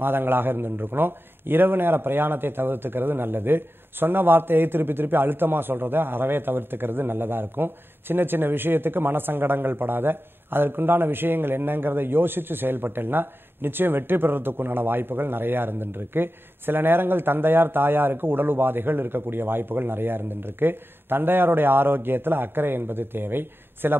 மாதங்களாக இருந்துருக்கணும். இரவு நேர பிரயாணத்தை தவிர்த்துக்கிறது நல்லது. சொன்ன வார்த்தையை திருப்பி திருப்பி அழுத்தமாக சொல்கிறத அறவே தவிர்த்துக்கிறது நல்லதாக இருக்கும். சின்ன சின்ன விஷயத்துக்கு மனசங்கடங்கள் படாத அதற்குண்டான விஷயங்கள் என்னங்கிறத யோசித்து செயல்பட்டேன்னா நிச்சயம் வெற்றி பெறுறதுக்குண்டான வாய்ப்புகள் நிறையா இருந்துருக்கு சில நேரங்கள் தந்தையார் தாயாருக்கு உடல் உபாதைகள் இருக்கக்கூடிய வாய்ப்புகள் நிறையா இருந்துருக்கு தந்தையாருடைய ஆரோக்கியத்தில் அக்கறை என்பது தேவை. சில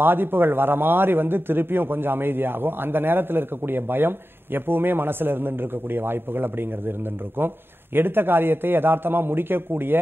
பாதிப்புகள் வர மாதிரி வந்து திருப்பியும் கொஞ்சம் அமைதியாகும். அந்த நேரத்தில் இருக்கக்கூடிய பயம் எப்பவுமே மனசில் இருந்துட்டு இருக்கக்கூடிய வாய்ப்புகள் அப்படிங்கிறது இருந்துட்டு இருக்கும். எடுத்த காரியத்தை யதார்த்தமாக முடிக்கக்கூடிய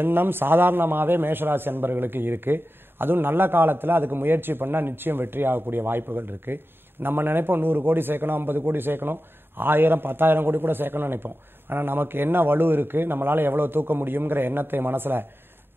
எண்ணம் சாதாரணமாகவே மேஷராசி அன்பர்களுக்கு இருக்குது அதுவும் நல்ல காலத்தில் அதுக்கு முயற்சி பண்ணால் நிச்சயம் வெற்றி ஆகக்கூடிய வாய்ப்புகள் இருக்குது நம்ம நினைப்போம் நூறு கோடி சேர்க்கணும் ஐம்பது கோடி சேர்க்கணும் ஆயிரம் பத்தாயிரம் கோடி கூட சேர்க்கணும்னு நினைப்போம். ஆனால் நமக்கு என்ன வலு இருக்குது நம்மளால் எவ்வளோ தூக்க முடியுங்கிற எண்ணத்தை மனசில்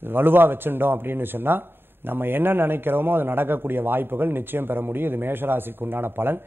வலுவாக வச்சுட்டோம் அப்படின்னு சொன்னால் நம்ம என்ன நினைக்கிறோமோ அது நடக்கக்கூடிய வாய்ப்புகள் நிச்சயம் பெற முடியும். இது மேஷராசிக்கு உண்டான பலன்.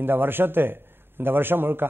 இந்த வருஷத்து இந்த வருஷம் முழுக்க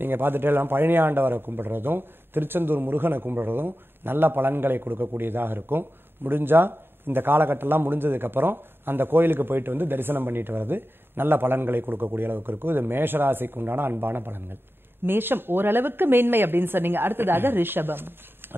நீங்கள் பார்த்துட்டே எல்லாம் பழனி ஆண்டவரை கும்பிடுறதும் திருச்செந்தூர் முருகனை கும்பிடுறதும் நல்ல பலன்களை கொடுக்கக்கூடியதாக இருக்கும். முடிஞ்சால் இந்த காலகட்டம்லாம் முடிஞ்சதுக்கப்புறம் அந்த கோயிலுக்கு போயிட்டு வந்து தரிசனம் பண்ணிட்டு வர்றது நல்ல பலன்களை கொடுக்கக்கூடிய அளவுக்கு இருக்கும். இது மேஷராசிக்கு உண்டான அன்பான பலன்கள். மேஷம் ஓரளவுக்கு மேன்மை அப்படின்னு சொன்னீங்க. அடுத்ததாக ரிஷபம்.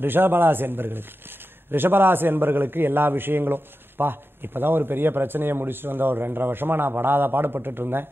ரிஷபராசி என்பர்களுக்கு ரிஷபராசி என்பர்களுக்கு எல்லா விஷயங்களும் பா இப்பதான் ஒரு பெரிய பிரச்சனையை முடிச்சுட்டு வந்த ஒரு ரெண்டரை வருஷமாக நான் படாத பாடுபட்டுட்டு இருந்தேன்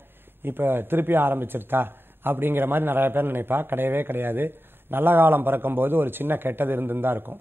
இப்போ திருப்பி ஆரம்பிச்சிருக்கா அப்படிங்கிற மாதிரி நிறைய பேர் நினைப்பா. கிடையவே கிடையாது. நல்ல காலம் பிறக்கும்போது ஒரு சின்ன கெட்டது இருந்துன்னு தான் இருக்கும்.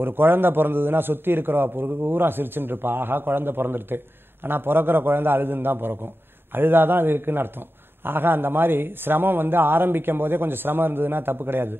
ஒரு குழந்தை பிறந்ததுன்னா சுற்றி இருக்கிற பூரா சிரிச்சுட்டு இருப்பா. ஆஹா குழந்தை பிறந்துடுது ஆனால் பிறக்கிற குழந்தை அழுதுன்னு தான் பிறக்கும். அழுதாதான் அது இருக்குன்னு அர்த்தம். ஆக அந்த மாதிரி சிரமம் வந்து ஆரம்பிக்கும் போதே கொஞ்சம் சிரமம் இருந்ததுன்னா தப்பு கிடையாது.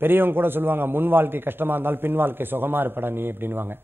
பெரியவங்க கூட சொல்லுவாங்க முன் வாழ்க்கை கஷ்டமாக இருந்தாலும் பின் வாழ்க்கை சுகமாக இருப்படா நீ அப்படின்வாங்க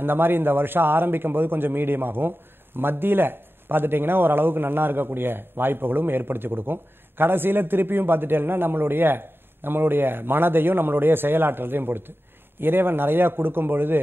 அந்த மாதிரி இந்த வருஷம் ஆரம்பிக்கும் போது கொஞ்சம் மீடியமாகும். மத்தியில் பார்த்துட்டிங்கன்னா ஓரளவுக்கு நன்னா இருக்கக்கூடிய வாய்ப்புகளும் ஏற்படுத்தி கொடுக்கும். கடைசியில் திருப்பியும் பார்த்துட்டேன்னா நம்மளுடைய நம்மளுடைய மனதையும் நம்மளுடைய செயலாற்றலையும் பொறுத்து. இறைவன் நிறையா கொடுக்கும் பொழுது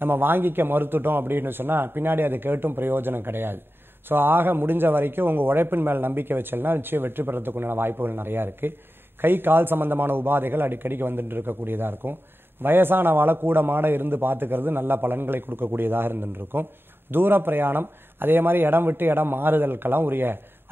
நம்ம வாங்கிக்க மறுத்துட்டோம் அப்படின்னு சொன்னால் பின்னாடி அது கேட்டும் பிரயோஜனம் கிடையாது. ஸோ ஆக முடிஞ்ச வரைக்கும் உங்கள் உழைப்பின் மேல் நம்பிக்கை வச்சல்னா நிச்சயம் வெற்றி பெறத்துக்குண்டான வாய்ப்புகள் நிறையா இருக்குது கை கால் சம்பந்தமான உபாதைகள் அடிக்கடிக்கு வந்துட்டு இருக்கக்கூடியதாக இருக்கும். வயசானவாளை கூட மாட இருந்து பார்த்துக்கிறது நல்ல பலன்களை கொடுக்கக்கூடியதாக இருந்துருக்கும். தூர பிரயாணம் அதே மாதிரி இடம் விட்டு இடம் மாறுதலுக்கெல்லாம் உரிய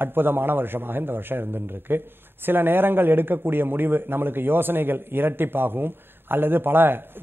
அற்புதமான வருஷமாக இந்த வருஷம் இருந்துருக்கு சில நேரங்கள் எடுக்கக்கூடிய முடிவு நம்மளுக்கு யோசனைகள் இரட்டிப்பாகவும் அல்லது பல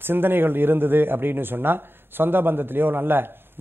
சிந்தனைகள் இருந்தது அப்படின்னு சொன்னால் சொந்த பந்தத்திலேயோ நல்ல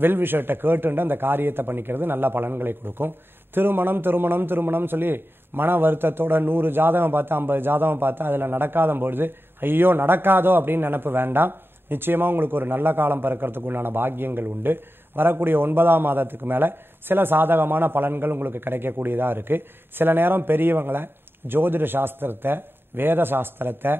வெல் விஷயத்தை கேட்டுண்டு அந்த காரியத்தை பண்ணிக்கிறது நல்ல பலன்களை கொடுக்கும். திருமணம் திருமணம் திருமணம் சொல்லி மன வருத்தத்தோட நூறு ஜாதகம் பார்த்து ஐம்பது ஜாதகம் பார்த்து அதில் நடக்காத பொழுது ஐயோ நடக்காதோ அப்படின்னு நினப்பு வேண்டாம். நிச்சயமாக உங்களுக்கு ஒரு நல்ல காலம் பிறக்கிறதுக்கு உண்டான பாக்கியங்கள் உண்டு. வரக்கூடிய ஒன்பதாம் மாதத்துக்கு மேலே சில சாதகமான பலன்கள் உங்களுக்கு கிடைக்கக்கூடியதாக இருக்குது சில நேரம் பெரியவங்களை ஜோதிட சாஸ்திரத்தை வேத சாஸ்திரத்தை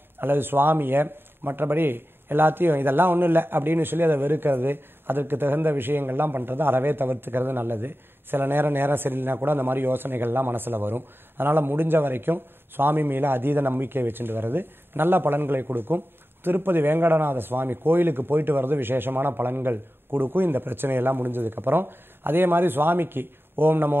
அல்லது சுவாமியை மற்றபடி எல்லாத்தையும் இதெல்லாம் ஒன்றும் இல்லை அப்படின்னு சொல்லி அதை வெறுக்கிறது அதற்கு தகுந்த விஷயங்கள்லாம் பண்ணுறது அறவே தவிர்த்துக்கிறது நல்லது. சில நேரம் நேரம் சரியில்லைனா கூட அந்த மாதிரி யோசனைகள்லாம் மனசில் வரும். அதனால் முடிஞ்ச வரைக்கும் சுவாமி மேலே அதீத நம்பிக்கை வச்சுட்டு வர்றது நல்ல பலன்களை கொடுக்கும். திருப்பதி வேங்கடநாத சுவாமி கோயிலுக்கு போயிட்டு வர்றது விசேஷமான பலன்கள் கொடுக்கும். இந்த பிரச்சனையெல்லாம் முடிஞ்சதுக்கப்புறம் அதே மாதிரி சுவாமிக்கு ஓம் நமோ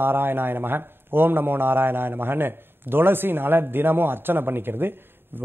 நாராயணாய நமக ஓம் நமோ நாராயணாய நமகன்னு துளசினால் தினமும் அர்ச்சனை பண்ணிக்கிறது.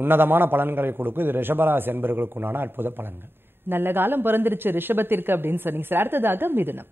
உன்னதமான பலன்களை கொடுக்கும். இது ரிஷபராசி என்பவர்களுக்கு உண்டான அற்புத பலன்கள். நல்ல காலம் பிறந்துருச்சு ரிஷபத்திற்கு அப்படின்னு சொன்னீங்க சார். அடுத்ததாக மிதுனம்.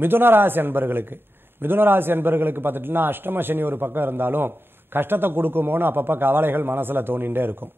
மிதுன ராசி அன்பர்களுக்கு. மிதுன ராசி அன்பர்களுக்கு பார்த்துட்டிங்கன்னா அஷ்டம சனி ஒரு பக்கம் இருந்தாலும் கஷ்டத்தை கொடுக்குமோன்னு அப்பப்போ கவலைகள் மனசில் தோணிகிட்டே இருக்கும்.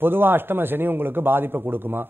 பொதுவாக அஷ்டம சனி உங்களுக்கு பாதிப்பை கொடுக்குமா?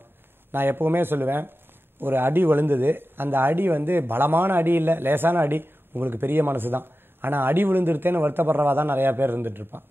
நான் எப்பவுமே சொல்லுவேன் ஒரு அடி விழுந்தது அந்த அடி வந்து பலமான அடி இல்லை லேசான அடி உங்களுக்கு பெரிய மனசு தான் ஆனால் அடி விழுந்துருத்தேன்னு வருத்தப்படுறவா தான் நிறையா பேர் இருந்துகிட்ருப்பான்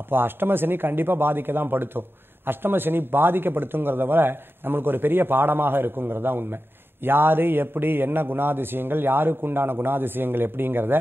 அப்போ அஷ்டம சனி கண்டிப்பாக பாதிக்க தான் படுத்தும். அஷ்டம சனி பாதிக்கப்படுத்துங்கிறத விட நம்மளுக்கு ஒரு பெரிய பாடமாக இருக்குங்கிறது தான் உண்மை. யார் எப்படி என்ன குணாதிசயங்கள் யாருக்கு உண்டான குணாதிசயங்கள் எப்படிங்கிறத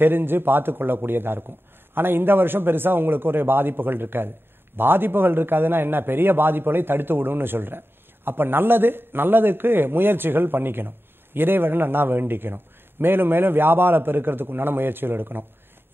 தெரிஞ்சு பார்த்து கொள்ளக்கூடியதாக இருக்கும். ஆனால் இந்த வருஷம் பெருசாக உங்களுக்கு ஒரு பாதிப்புகள் இருக்காது. பாதிப்புகள் இருக்காதுன்னா என்ன? பெரிய பாதிப்புகளை தடுத்து விடும்னு சொல்கிறேன் அப்போ நல்லது நல்லதுக்கு முயற்சிகள் பண்ணிக்கணும். இறைவனை நல்லா வேண்டிக்கணும். மேலும் மேலும் வியாபாரம் பெருக்கிறதுக்கு உண்டான முயற்சிகள் எடுக்கணும்.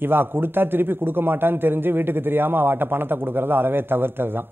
இவா கொடுத்தா திருப்பி கொடுக்க மாட்டான்னு தெரிஞ்சு வீட்டுக்கு தெரியாமல் அவாட்ட பணத்தை கொடுக்குறத அறவே தவிர்த்தது தான்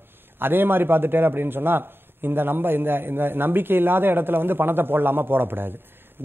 அதே மாதிரி பார்த்துட்டே அப்படின்னு சொன்னால் இந்த நம்ப இந்த இந்த நம்பிக்கை இல்லாத இடத்துல வந்து பணத்தை போடலாமா போடக்கூடாது.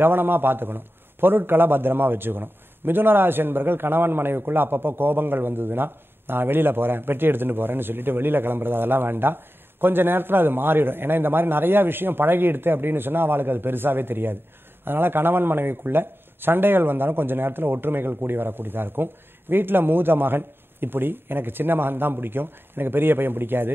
கவனமாக பார்த்துக்கணும். பொருட்களை பத்திரமா வச்சுக்கணும். மிதுனராசி என்பர்கள் கணவன் மனைவிக்குள்ளே அப்பப்போ கோபங்கள் வந்ததுன்னா நான் வெளியில் போகிறேன் பெட்டி எடுத்துகிட்டு போகிறேன்னு சொல்லிட்டு வெளியில் கிளம்புறது அதெல்லாம் வேண்டாம். கொஞ்சம் நேரத்தில் அது மாறிடும். ஏன்னா இந்த மாதிரி நிறையா விஷயம் பழகிடுது அப்படின்னு சொன்னால் அவளுக்கு அது பெருசாகவே தெரியாது. அதனால் கணவன் மனைவிக்குள்ளே சண்டைகள் வந்தாலும் கொஞ்சம் நேரத்தில் ஒற்றுமைகள் கூடி வரக்கூடியதாக இருக்கும். வீட்டில் மூத்த மகன் இப்படி எனக்கு சின்ன மகன் தான் பிடிக்கும். எனக்கு பெரிய பையன் பிடிக்காது.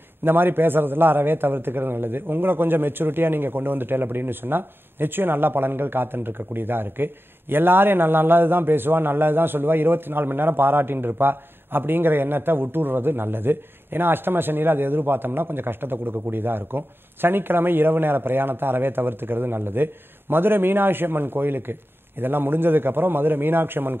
இந்த மாதிரி பேசுகிறதெல்லாம் அறவே தவிர்த்துக்கிறது நல்லது. உங்களை கொஞ்சம் மெச்சூரிட்டியாக நீங்கள் கொண்டு வந்துட்டேன் அப்படின்னு சொன்னால் நிச்சயம் நல்ல பலன்கள் காத்துட்டுருக்கக்கூடியதாக இருக்குது எல்லாரையும் நல்ல நல்லது தான் பேசுவாள் நல்லது தான் சொல்லுவாள் இருபத்தி நாலு மணி நேரம் பாராட்டின்னு இருப்பா அப்படிங்கிற எண்ணத்தை விட்டுடுறது நல்லது. ஏன்னா அஷ்டம சனியில் அதை எதிர்பார்த்தோம்னா கொஞ்சம் கஷ்டத்தை கொடுக்கக்கூடியதாக இருக்கும். சனிக்கிழமை இரவு நேர பிரயாணத்தை அறவே தவிர்த்துக்கிறது நல்லது. மதுரை மீனாட்சி அம்மன் கோயிலுக்கு இதெல்லாம் முடிஞ்சதுக்கப்புறம் மதுரை மீனாட்சி அம்மன்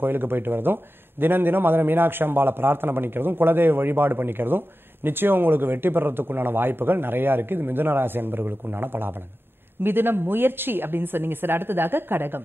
கோயிலுக்கு போயிட்டு வரதும் தினம் தினம் மதுரை மீனாட்சி அம்பாளை பிரார்த்தனை பண்ணிக்கிறதும் குலதெய்வ வழிபாடு பண்ணிக்கிறதும் நிச்சயம் உங்களுக்கு வெற்றி பெறத்துக்குண்டான வாய்ப்புகள் நிறையா இருக்குது இது மிதுன ராசி என்பவர்களுக்கு உண்டான பலாபலங்கள் மிதுனம் முயற்சி அப்படின்னு சொன்னீங்க சார். அடுத்ததாக கடகம்.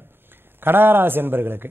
கடகராசி என்பர்களுக்கு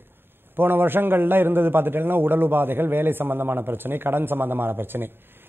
போன வருஷங்களில் இருந்தது பார்த்துட்டீங்கன்னா உடல் உபாதைகள் வேலை சம்பந்தமான பிரச்சனை கடன் சம்பந்தமான பிரச்சனை.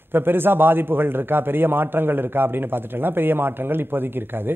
இப்போ பெருசாக பாதிப்புகள் இருக்கா பெரிய மாற்றங்கள் இருக்கா அப்படின்னு பார்த்துட்டீங்கன்னா பெரிய மாற்றங்கள் இப்போதைக்கு இருக்காது.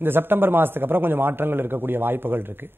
இந்த செப்டம்பர் மாதத்துக்கு அப்புறம் கொஞ்சம் மாற்றங்கள் இருக்கக்கூடிய வாய்ப்புகள் இருக்குது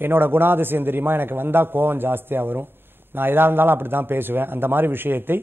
என்னோடய குணாதிசயம் தெரியுமா? எனக்கு வந்தால் கோவம் ஜாஸ்தியாக வரும். நான் எதாக இருந்தாலும் அப்படி தான் பேசுவேன். அந்த மாதிரி விஷயத்தை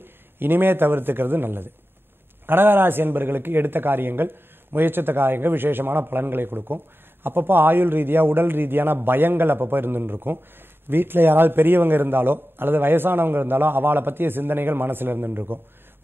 இனிமே தவிர்த்துக்கிறது நல்லது. கடகராசி என்பர்களுக்கு எடுத்த காரியங்கள் முயற்சித்த காரியங்கள் விசேஷமான பலன்களை கொடுக்கும். அப்பப்போ ஆயுள் ரீதியாக உடல் ரீதியான பயங்கள் அப்பப்போ இருந்துருக்கும். வீட்டில் யாராவது பெரியவங்க இருந்தாலோ அல்லது வயசானவங்க இருந்தாலோ அவளை பற்றிய சிந்தனைகள் மனசில் இருந்துருக்கும்.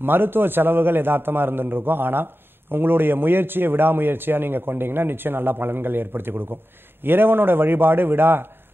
மருத்துவ செலவுகள் யதார்த்தமாக இருந்துருக்கும். ஆனால் உங்களுடைய முயற்சியை விடாமுயற்சியாக நீங்கள் கொண்டீங்கன்னா நிச்சயம் நல்ல பலன்கள் ஏற்படுத்தி கொடுக்கும். இறைவனோட வழிபாடு விடா.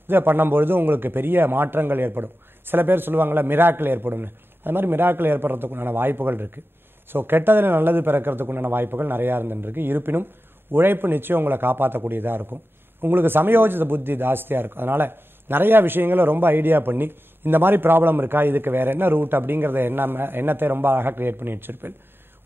இதை பண்ணும்பொழுது உங்களுக்கு பெரிய மாற்றங்கள் ஏற்படும். சில பேர் சொல்லுவாங்கள்ல மிராக்கள் ஏற்படும்னு. அது மாதிரி மிராக்கள் ஏற்படுறதுக்குண்டான வாய்ப்புகள் இருக்குது ஸோ கெட்டதில் நல்லது பிறக்கிறதுக்குண்டான வாய்ப்புகள் நிறையா இருந்துருக்கு இருப்பினும் உழைப்பு நிச்சயம் உங்களை காப்பாற்றக்கூடியதாக இருக்கும். உங்களுக்கு சமயோஜித புத்தி ஜாஸ்தியாக இருக்கும். அதனால் நிறையா விஷயங்களை ரொம்ப ஐடியா பண்ணி இந்த மாதிரி ப்ராப்ளம் இருக்கா இதுக்கு வேறு என்ன ரூட் அப்படிங்கிறத என்ன எண்ணத்தை ரொம்ப அழகாக க்ரியேட் பண்ணி வச்சுருப்பேன்.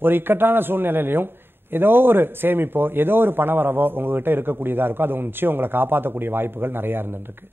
ஒரு இக்கட்டான சூழ்நிலையிலையும் ஏதோ ஒரு சேமிப்போ ஏதோ ஒரு பண வரவோ உங்ககிட்ட இருக்கக்கூடியதாக இருக்கும் அது நிச்சயம் உங்களை காப்பாற்றக்கூடிய வாய்ப்புகள் நிறையா இருந்துருக்கு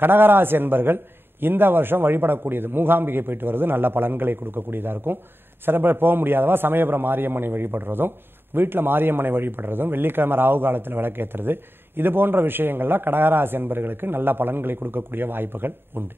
கடகராசி என்பர்கள் இந்த வருஷம் வழிபடக்கூடியது மூகாம்பிகை போயிட்டு வர்றது நல்ல பலன்களை கொடுக்கக்கூடியதாக இருக்கும். சில பேர் போக முடியாதவா சமயபுரம் மாரியம்மனை வழிபடுறதும் வீட்டில் மாரியம்மனை வழிபடுறதும் வெள்ளிக்கிழமை ராகு காலத்தில் விளக்கேற்றுறது இது போன்ற விஷயங்கள்லாம் கடகராசி என்பர்களுக்கு நல்ல பலன்களை கொடுக்கக்கூடிய வாய்ப்புகள் உண்டு.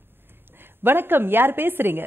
வணக்கம் யார் பேசுறீங்க?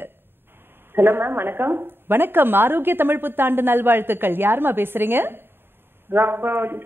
ஹலோ மேம் வணக்கம். வணக்கம். ஆரோக்கிய தமிழ் புத்தாண்டு நல்வாழ்த்துக்கள். யாருமா பேசுறீங்க?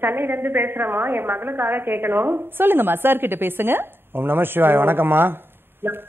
சென்னையில இருந்து பேசுறேம்மா. என் மகளுக்காக கேட்கணும். சொல்லுங்கம்மா. சார் கிட்ட பேசுங்க. ஓம் நம சிவாய். வணக்கம்மா.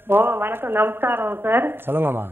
ஓ வணக்கம். நமஸ்காரம் சார் சொல்லுங்கம்மா.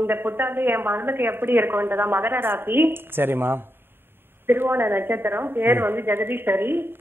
இந்த புத்தாண்டு என் மகளுக்கு எப்படி இருக்கும்ன்றதான் மகர ராசி. சரிம்மா. திருவோண நட்சத்திரம். பேர் வந்து ஜெகதீஸ்வரி.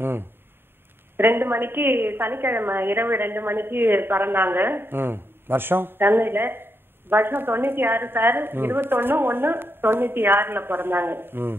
ரெண்டு மணிக்கு சனிக்கிழமை இரவு ரெண்டு மணிக்கு பிறந்தாங்க. ம். வருஷம்? சென்னையில வருஷம் தொண்ணூத்தி ஆறு சார் இருபத்தொன்னு ஒண்ணு தொண்ணூத்தி ஆறுல பிறந்தாங்க. ம்.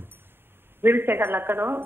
விருச்சக லக்கணம்.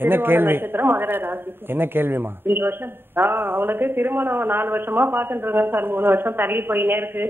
என்ன கேள்வி? மகர ராசி. என்ன கேள்விமா இந்த வருஷம்? அவனுக்கு திருமணம் நாலு வருஷமா பாத்துட்டு இருக்கேன் சார் மூணு வருஷம் தள்ளி போயினே இருக்கு.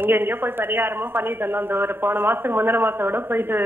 எங்க எங்கேயோ போய் பரிகாரமும் பண்ணிட்டு இருந்தோம் இந்த ஒரு போன மாசத்துக்கு முந்தின மாசத்தோட போயிட்டு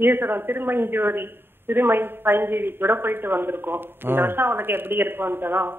ஈஸ்வரம் திருமஞ்சூரி திருமை பைஞ்சேரி கூட போயிட்டு வந்திருக்கோம். இந்த வருஷம் அவளுக்கு எப்படி இருக்கும்ன்றதான்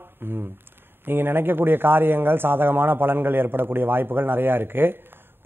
நீங்கள் நினைக்கக்கூடிய காரியங்கள் சாதகமான பலன்கள் ஏற்படக்கூடிய வாய்ப்புகள் நிறையா இருக்குது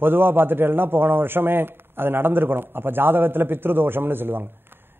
பொதுவாக பார்த்துட்டேன்னா போன வருஷமே அது நடந்திருக்கணும். அப்போ ஜாதகத்தில் பித்ருதோஷம்னு சொல்லுவாங்க.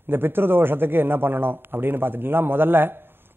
இந்த பித்ருதோஷத்துக்கு என்ன பண்ணணும் அப்படின்னு பார்த்துட்டிங்கன்னா முதல்ல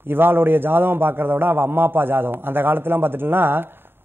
இவாளுடைய ஜாதகம் பார்க்குறத விட அவள் அம்மா அப்பா ஜாதகம். அந்த காலத்துலாம் பார்த்துட்டிங்கன்னா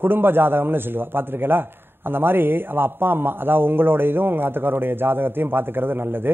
குடும்ப ஜாதகம்னு சொல்லுவாள் பார்த்துருக்கல அந்த மாதிரி அவள் அப்பா அம்மா அதாவது உங்களோட இதுவும் உங்கள் ஆத்துக்காரோடைய ஜாதகத்தையும் பார்த்துக்கிறது நல்லது.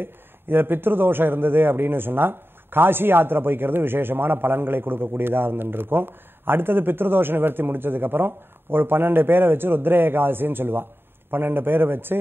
இதில் பித்ருதோஷம் இருந்தது அப்படின்னு சொன்னால் காசி யாத்திரை போய்க்கிறது விசேஷமான பலன்களை கொடுக்கக்கூடியதாக இருந்துருக்கும். அடுத்தது பித்ருதோஷ நிவர்த்தி முடிச்சதுக்கப்புறம் ஒரு பன்னெண்டு பேரை வச்சு ருத்ர ஏகாதசின்னு சொல்லுவாள் பன்னெண்டு பேரை வச்சு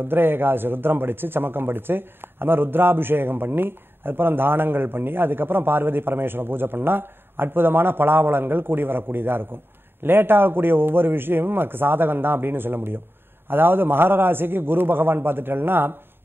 ருத்ர ஏகாதசி ருத்ரம் படித்து சமக்கம் படித்து அது மாதிரி ருத்ராபிஷேகம் பண்ணி அதுக்கப்புறம் தானங்கள் பண்ணி அதுக்கப்புறம் பார்வதி பரமேஸ்வரன் பூஜை பண்ணால் அற்புதமான பலாபலன்கள் கூடி வரக்கூடியதாக இருக்கும். லேட்டாகக்கூடிய ஒவ்வொரு விஷயமும் சாதகம் தான் அப்படின்னு சொல்ல முடியும். அதாவது மகர ராசிக்கு குரு பகவான் பார்த்துட்டோம்னா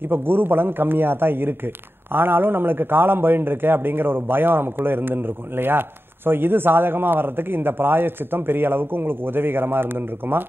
இப்போ குரு பலன் கம்மியாக தான் இருக்குது ஆனாலும் நம்மளுக்கு காலம் போயின்னு இருக்கே அப்படிங்கிற ஒரு பயம் நமக்குள்ளே இருந்துன்னு இருக்கும் இல்லையா? ஸோ இது சாதகமாக வர்றதுக்கு இந்த பிராயச்சித்தம் பெரிய அளவுக்கு உங்களுக்கு உதவிகரமாக இருந்துன்னு இருக்குமா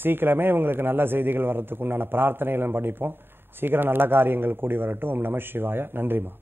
சீக்கிரமே உங்களுக்கு நல்ல செய்திகள் வர்றதுக்கு உண்டான பிரார்த்தனைகளை படிப்போம். சீக்கிரம் நல்ல காரியங்கள் கூடி வரட்டும். ஓம் நம சிவாய. நன்றிமா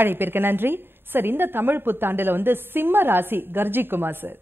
அழைப்பிற்கு நன்றி. சார் இந்த தமிழ் புத்தாண்டுல வந்து சிம்ம ராசி கர்ஜிக்குமா சார்?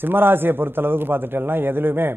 சிம்மராசியை பொறுத்தளவுக்கு பார்த்துட்டேன்னா எதுலையுமே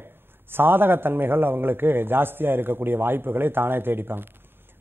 சாதகத்தன்மைகள் அவங்களுக்கு ஜாஸ்தியாக இருக்கக்கூடிய வாய்ப்புகளை தானே தேடிப்பாங்க.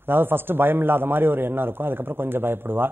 அதாவது ஃபஸ்ட்டு பயம் இல்லாத மாதிரி ஒரு எண்ணம் இருக்கும். அதுக்கப்புறம் கொஞ்சம் பயப்படுவா.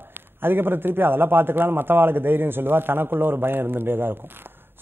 அதுக்கப்புறம் திருப்பி அதெல்லாம் பார்த்துக்கலாம்னு மற்றவாளுக்கு தைரியம் சொல்லுவாள் தனக்குள்ளே ஒரு பயம் இருந்துகிட்டே தான் இருக்கும்.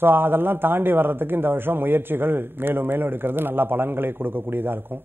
ஸோ அதெல்லாம் தாண்டி வர்றதுக்கு இந்த வருஷம் முயற்சிகள் மேலும் மேலும் எடுக்கிறது நல்ல பலன்களை கொடுக்கக்கூடியதாக இருக்கும்.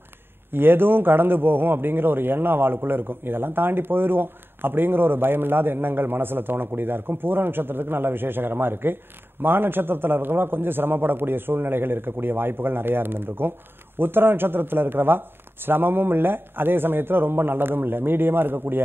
எதுவும் கடந்து போகும் அப்படிங்கிற ஒரு எண்ணம் அவளுக்குள்ளே இருக்கும். இதெல்லாம் தாண்டி போயிடுவோம் அப்படிங்கிற ஒரு பயமில்லாத எண்ணங்கள் மனசில் தோணக்கூடியதாக இருக்கும். பூர நட்சத்திரத்துக்கு நல்ல விசேஷகரமாக இருக்குது மக நட்சத்திரத்தில் இருக்கிறவா கொஞ்சம் சிரமப்படக்கூடிய சூழ்நிலைகள் இருக்கக்கூடிய வாய்ப்புகள் நிறையா இருந்துருக்கும் உத்தர நட்சத்திரத்தில் இருக்கிறவா சிரமமும் இல்லை அதே சமயத்தில் ரொம்ப நல்லதும் இல்லை. மீடியமாக இருக்கக்கூடிய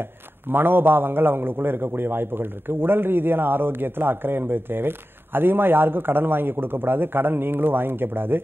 மனோபாவங்கள் அவங்களுக்குள்ளே இருக்கக்கூடிய வாய்ப்புகள் இருக்குது உடல் ரீதியான ஆரோக்கியத்தில் அக்கறை என்பது தேவை. அதிகமாக யாருக்கும் கடன் வாங்கி கொடுக்கப்படாது. கடன் நீங்களும் வாங்கிக்கப்படாது.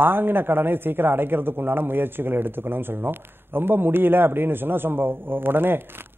வாங்கின கடனை சீக்கிரம் அடைக்கிறதுக்கு உண்டான முயற்சிகள் எடுத்துக்கணும்னு சொல்லணும். ரொம்ப முடியல அப்படின்னு சொன்னால் ரொம்ப உடனே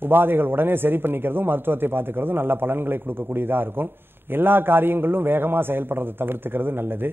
உபாதைகள் உடனே சரி பண்ணிக்கிறதும் மருத்துவத்தை பார்த்துக்கிறதும் நல்ல பலன்களை கொடுக்கக்கூடியதாக இருக்கும். எல்லா காரியங்களும் வேகமாக செயல்படுறதை தவிர்த்துக்கிறது நல்லது.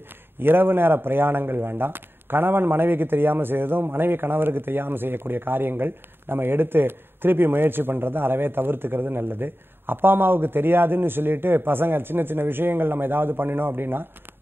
இரவு நேர பிரயாணங்கள் வேண்டாம். கணவன் மனைவிக்கு தெரியாமல் செய்யறதும் மனைவி கணவருக்கு தெரியாமல் செய்யக்கூடிய காரியங்கள் நம்ம எடுத்து திருப்பி முயற்சி பண்ணுறதை அறவே தவிர்த்துக்கிறது நல்லது. அப்பா அம்மாவுக்கு தெரியாதுன்னு சொல்லிட்டு பசங்க சின்ன சின்ன விஷயங்கள் நம்ம ஏதாவது பண்ணினோம் அப்படின்னா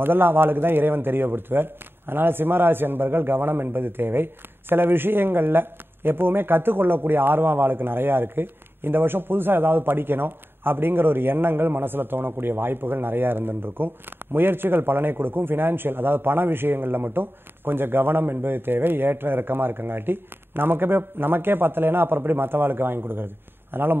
முதல்ல அவளுக்கு தான் இறைவன் தெரியப்படுத்துவார். அதனால் சிம்மராசி அன்பர்கள் கவனம் என்பது தேவை. சில விஷயங்களில் எப்போவுமே கற்றுக்கொள்ளக்கூடிய ஆர்வம் அவளுக்கு நிறையா இருக்குது இந்த வருஷம் புதுசாக ஏதாவது படிக்கணும். அப்படிங்கிற ஒரு எண்ணங்கள் மனசில் தோணக்கூடிய வாய்ப்புகள் நிறையா இருந்துருக்கும். முயற்சிகள் பலனை கொடுக்கும். ஃபினான்ஷியல் அதாவது பண விஷயங்களில் மட்டும் கொஞ்சம் கவனம் என்பது தேவை. ஏற்ற இறக்கமாக இருக்கங்காட்டி நமக்கே நமக்கே பத்தலைன்னா அப்புறம் எப்படி மற்றவாளுக்கு வாங்கி கொடுக்கறது? அதனால்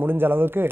முடிஞ்ச அளவுக்கு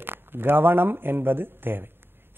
கவனம் என்பது தேவை.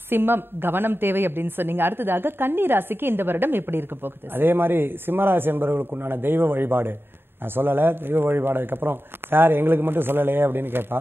சிம்மம் கவனம் தேவை அப்படின்னு சொன்னீங்க. அடுத்ததாக கன்னி ராசிக்கு இந்த வருடம் எப்படி இருக்க போகுது? அதே மாதிரி சிம்மராசி என்பவர்களுக்கு உண்டான தெய்வ வழிபாடு. நான் சொல்லலை தெய்வ வழிபாடு அதுக்கப்புறம் சார் எங்களுக்கு மட்டும் சொல்லலையே அப்படின்னு கேட்பா.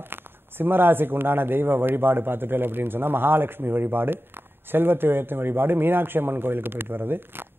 சிம்மராசிக்கு உண்டான தெய்வ வழிபாடு பார்த்துட்டு அப்படின்னு சொன்னால் மகாலட்சுமி வழிபாடு செல்வத்தை உயர்த்தும் வழிபாடு மீனாட்சி அம்மன் கோயிலுக்கு போயிட்டு வர்றது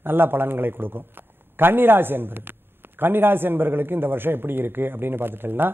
நல்ல பலன்களை கொடுக்கும். கன்னிராசி என்பது கன்னிராசி என்பர்களுக்கு இந்த வருஷம் எப்படி இருக்குது அப்படின்னு பார்த்துட்டோம்னா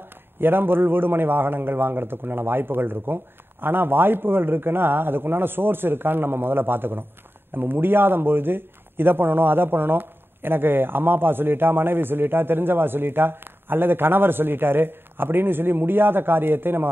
இடம் பொருள் வீடுமனை வாகனங்கள் வாங்குறதுக்கு உண்டான வாய்ப்புகள் இருக்கும். ஆனால் வாய்ப்புகள் இருக்குன்னா அதுக்குண்டான சோர்ஸ் இருக்கான்னு நம்ம முதல்ல பார்த்துக்கணும். நம்ம முடியாத பொழுது இதை பண்ணணும் அதை பண்ணணும். எனக்கு அம்மா அப்பா சொல்லிட்டா மனைவி சொல்லிட்டா தெரிஞ்சவா சொல்லிட்டா அல்லது கணவர் சொல்லிட்டாரு அப்படின்னு சொல்லி முடியாத காரியத்தை நம்ம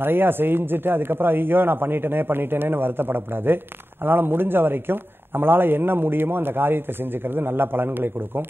நிறையா செஞ்சுட்டு அதுக்கப்புறம் ஐயோ நான் பண்ணிட்டேனே பண்ணிட்டேனேன்னு வருத்தப்படக்கூடாது. அதனால் முடிஞ்ச வரைக்கும் நம்மளால் என்ன முடியுமோ அந்த காரியத்தை செஞ்சுக்கிறது நல்ல பலன்களை கொடுக்கும்.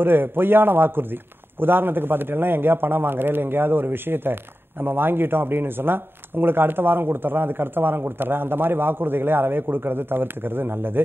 ஒரு பொய்யான வாக்குறுதி. உதாரணத்துக்கு பார்த்துட்டோம்னா எங்கேயாவது பணம் வாங்குறேன் இல்லை எங்கேயாவது ஒரு விஷயத்தை நம்ம வாங்கிட்டோம் அப்படின்னு சொன்னால் உங்களுக்கு அடுத்த வாரம் கொடுத்துட்றேன் அதுக்கு அடுத்த வாரம் கொடுத்துட்றேன் அந்த மாதிரி வாக்குறுதிகளை அறவே கொடுக்கறது தவிர்த்துக்கிறது நல்லது.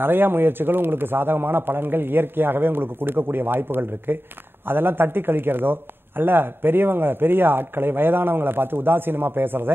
நிறையா முயற்சிகள் உங்களுக்கு சாதகமான பலன்கள் இயற்கையாகவே உங்களுக்கு கொடுக்கக்கூடிய வாய்ப்புகள் இருக்குது அதெல்லாம் தட்டி கழிக்கிறதோ அல்ல பெரியவங்க பெரிய ஆட்களை வயதானவங்களை பார்த்து உதாசீனமாக பேசுகிறத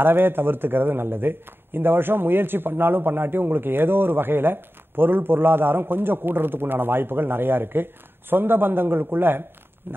அறவே தவிர்த்துக்கிறது நல்லது. இந்த வருஷம் முயற்சி பண்ணாலும் பண்ணாட்டி உங்களுக்கு ஏதோ ஒரு வகையில் பொருள் பொருளாதாரம் கொஞ்சம் கூடுறதுக்கு உண்டான வாய்ப்புகள் நிறையா இருக்குது சொந்த பந்தங்களுக்குள்ளே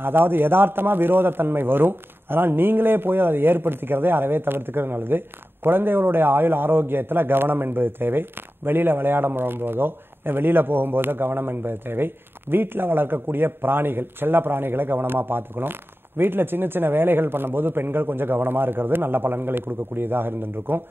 அதாவது யதார்த்தமாக விரோதத்தன்மை வரும். அதனால் நீங்களே போய் அதை ஏற்படுத்திக்கிறதே அறவே தவிர்த்துக்கிறது நல்லது. குழந்தைகளுடைய ஆயுள் ஆரோக்கியத்தில் கவனம் என்பது தேவை. வெளியில் விளையாட போதோ இல்லை வெளியில் போகும்போதோ கவனம் என்பது தேவை. வீட்டில் வளர்க்கக்கூடிய பிராணிகள் செல்ல பிராணிகளை கவனமாக பார்த்துக்கணும். வீட்டில் சின்ன சின்ன வேலைகள் பண்ணும்போது பெண்கள் கொஞ்சம் கவனமாக இருக்கிறது. நல்ல பலன்களை கொடுக்கக்கூடியதாக இருந்துருக்கும்.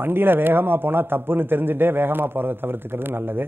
வண்டியில் வேகமாக போனால் தப்புன்னு தெரிஞ்சுட்டே வேகமாக போகிறத தவிர்த்துக்கிறது நல்லது.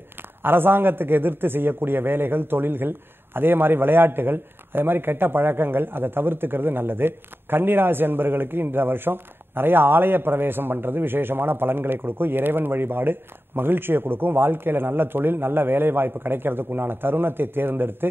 அரசாங்கத்துக்கு எதிர்த்து செய்யக்கூடிய வேலைகள் தொழில்கள் அதே மாதிரி விளையாட்டுகள் அதே மாதிரி கெட்ட பழக்கங்கள் அதை தவிர்த்துக்கிறது நல்லது. கன்னிராசி அன்பர்களுக்கு இந்த வருஷம் நிறைய ஆலய பிரவேசம் பண்ணுறது விசேஷமான பலன்களை கொடுக்கும். இறைவன் வழிபாடு மகிழ்ச்சியை கொடுக்கும். வாழ்க்கையில் நல்ல தொழில் நல்ல வேலை வாய்ப்பு கிடைக்கிறதுக்கு உண்டான தருணத்தை தேர்ந்தெடுத்து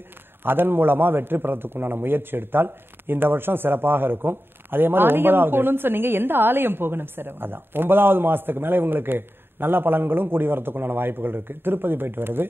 அதன் மூலமாக வெற்றி பெறத்துக்கு உண்டான முயற்சி எடுத்தால் இந்த வருஷம் சிறப்பாக இருக்கும். அதே மாதிரி ஒன்பதாவது சொன்னீங்க. எந்த ஆலயம் போகணும் சார்? அதான். ஒன்பதாவது மாதத்துக்கு மேலே இவங்களுக்கு நல்ல பலன்களும் கூடி வரத்துக்குண்டான வாய்ப்புகள் இருக்குது திருப்பதி போயிட்டு வருது.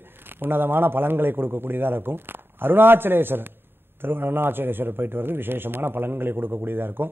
உன்னதமான பலன்களை கொடுக்கக்கூடியதாக இருக்கும். அருணாச்சலேஸ்வரர். திரு அருணாச்சலேஸ்வரர் போயிட்டு வருது விசேஷமான பலன்களை கொடுக்கக்கூடியதாக இருக்கும்.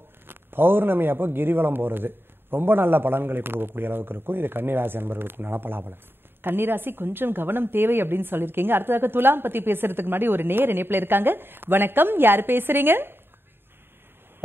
பௌர்ணமி அப்போ கிரிவலம் போகிறது ரொம்ப நல்ல பலன்களை கொடுக்கக்கூடிய அளவுக்கு இருக்கும். இது கன்னிராசி அன்பர்களுக்கு உண்டான பலாபலன். கன்னிராசி கொஞ்சம் கவனம் தேவை அப்படின்னு சொல்லியிருக்கீங்க. அடுத்ததாக துலாம் பத்தி பேசுறதுக்கு முன்னாடி ஒரு நேர் இணைப்புல இருக்காங்க. வணக்கம். யார் பேசுறீங்க?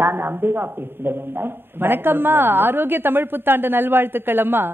நான் அம்பிகா பேசுறேன் வணக்கம்மா. ஆரோக்கிய தமிழ் புத்தாண்டு நல்வாழ்த்துக்கள் அம்மா.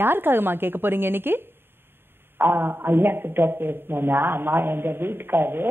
யாருக்காகம்மா கேட்க போறீங்க இன்னைக்கு? ஐயா கிட்ட பேசினேன்னா அம்மா எங்க வீட்டுக்காரு.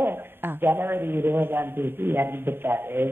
ஜனவரி இருபதாம் தேதி இறந்துட்டாரு.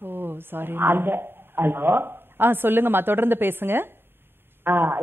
ஓ சாரி அந்த ஹலோ? ஆ சொல்லுங்கம்மா தொடர்ந்து பேசுங்க.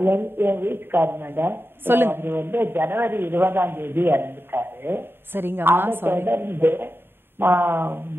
என் வீட்டுக்காரு மேடம். சொல்லுங்க. அவரு வந்து ஜனவரி இருபதாம் தேதி இறந்துட்டாரு. சரிங்கம்மா அதை சாரி தொடர்ந்து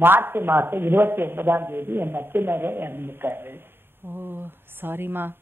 மார்ச் மாசம் இருபத்தி ஒன்பதாம் தேதி என் மச்சினரே இறந்துட்டாரு. ஓ சரிம்மா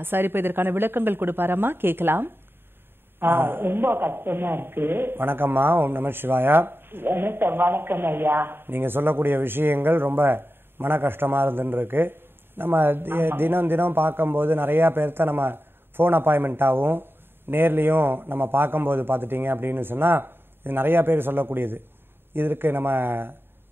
சாரி இப்போ இதற்கான விளக்கங்கள் கொடுப்பாரம்மா? கேட்கலாம். ஆஹ் ரொம்ப கஷ்டமா இருக்கு. வணக்கம்மா ஓம் நம சிவாயா. வணக்கம் வணக்கம் ஐயா. நீங்கள் சொல்லக்கூடிய விஷயங்கள் ரொம்ப மன கஷ்டமாக இருந்துருக்கு நம்ம தி- தினம் தினம் பார்க்கும்போது நிறையா பேர்த்த நம்ம ஃபோன் அப்பாயின்மெண்ட்டாகவும் நேர்லேயும் நம்ம பார்க்கும்போது பார்த்துட்டிங்க அப்படின்னு சொன்னால் இது நிறையா பேர் சொல்லக்கூடியது. இதற்கு நம்ம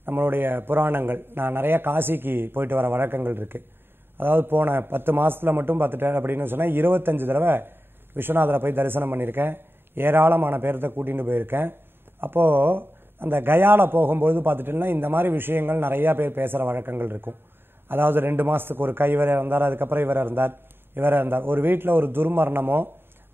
நம்மளுடைய புராணங்கள். நான் நிறையா காசிக்கு போயிட்டு வர வழக்கங்கள் இருக்குது அதாவது போன பத்து மாதத்தில் மட்டும் பார்த்துட்டேன் அப்படின்னு சொன்னால் இருபத்தஞ்சு தடவை விஸ்வநாதரை போய் தரிசனம் பண்ணியிருக்கேன். ஏராளமான பேர்த்த கூட்டிகிட்டு போயிருக்கேன். அப்போது அந்த கயாவில் போகும்பொழுது பார்த்துட்டோம்னா இந்த மாதிரி விஷயங்கள் நிறையா பேர் பேசுகிற வழக்கங்கள் இருக்கும். அதாவது ரெண்டு மாதத்துக்கு ஒரு கை இவர் இருந்தார் அதுக்கப்புறம் இவர் இருந்தார் இவர் இருந்தார். ஒரு வீட்டில் ஒரு துர்மரணமோ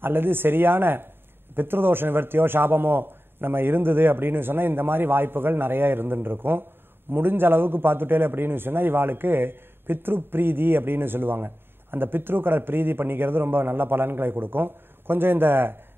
அல்லது சரியான பித்ருதோஷ நிவர்த்தியோ சாபமோ நம்ம இருந்தது அப்படின்னு சொன்னால் இந்த மாதிரி வாய்ப்புகள் நிறையா இருந்துருக்கும். முடிஞ்ச அளவுக்கு பார்த்துட்டே அப்படின்னு சொன்னால் இவாளுக்கு பித்ரு பிரீதி அப்படின்னு சொல்லுவாங்க. அந்த பித்ருக்களை பிரீதி பண்ணிக்கிறது ரொம்ப நல்ல பலன்களை கொடுக்கும். கொஞ்சம் இந்த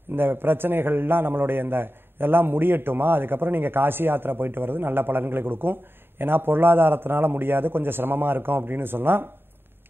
இந்த பிரச்சனைகள்லாம் நம்மளுடைய இந்த இதெல்லாம் முடியட்டுமா? அதுக்கப்புறம் நீங்கள் காசி யாத்திரை போயிட்டு வர்றது நல்ல பலன்களை கொடுக்கும். ஏன்னா பொருளாதாரத்தினால முடியாது கொஞ்சம் சிரமமாக இருக்கும் அப்படின்னு சொன்னால்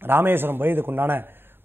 ராமேஸ்வரம் போய் இதுக்குண்டான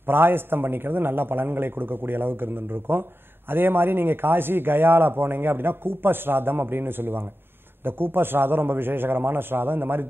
பிராயஸ்தம் பண்ணிக்கிறது நல்ல பலன்களை கொடுக்கக்கூடிய அளவுக்கு இருந்துருக்கும். அதே மாதிரி நீங்கள் காசி கயால போனீங்க அப்படின்னா கூப்ப ஸ்ராதம் அப்படின்னு சொல்லுவாங்க. இந்த கூப்ப ஸ்ராதம் ரொம்ப விசேஷகரமான ஸ்ராதம். இந்த மாதிரி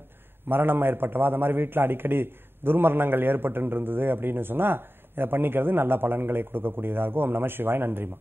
மரணம் ஏற்பட்டவா அந்த மாதிரி வீட்டில் அடிக்கடி துர்மரணங்கள் ஏற்பட்டு இருந்தது அப்படின்னு சொன்னால் இதை பண்ணிக்கிறது நல்ல பலன்களை கொடுக்கக்கூடியதாக இருக்கும். ஓம் நம சிவாய் நன்றிமா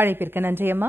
அழைப்பிற்கு நன்றி அம்மா.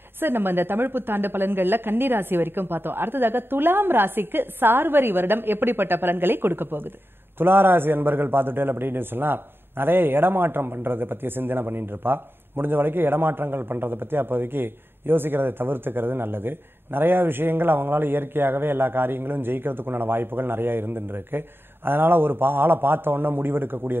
சார் நம்ம இந்த தமிழ் புத்தாண்டு பலன்கள்ல கன்னி ராசி வரைக்கும் பார்த்தோம். அடுத்ததாக துலாம் ராசிக்கு சார்வரி வருடம் எப்படிப்பட்ட பலன்களை கொடுக்க போகுது? துளாராசி அன்பர்கள் பார்த்துட்டே அப்படின்னு சொன்னால் நிறைய இடமாற்றம் பண்ணுறதை பற்றி சிந்தனை பண்ணிட்டு இருப்பா முடிஞ்ச வரைக்கும் இடமாற்றங்கள் பண்ணுறதை பற்றி அப்போதைக்கு யோசிக்கிறதை தவிர்த்துக்கிறது நல்லது. நிறையா விஷயங்கள் அவங்களால இயற்கையாகவே எல்லா காரியங்களும் ஜெயிக்கிறதுக்குண்டான வாய்ப்புகள் நிறையா இருந்துட்டு இருக்கு அதனால் ஒரு பா ஆளை பார்த்த உடனே முடிவெடுக்கக்கூடிய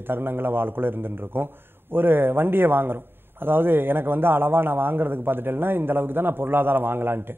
தருணங்கள் அவளுக்குள்ளே இருந்துட்டு இருக்கும் ஒரு வண்டியை வாங்குறோம். அதாவது எனக்கு வந்து அளவாக நான் வாங்குறதுக்கு பார்த்துட்டேன்னா இந்த அளவுக்கு தான் நான் பொருளாதாரம் வாங்கலான்ட்டு.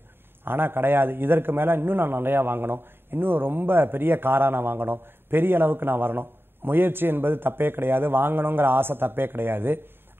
ஆனால் கிடையாது. இதற்கு மேலே இன்னும் நான் நிறையா வாங்கணும். இன்னும் ரொம்ப பெரிய காராக நான் வாங்கணும். பெரிய அளவுக்கு நான் வரணும். முயற்சி என்பது தப்பே கிடையாது. வாங்கணுங்கிற ஆசை தப்பே கிடையாது.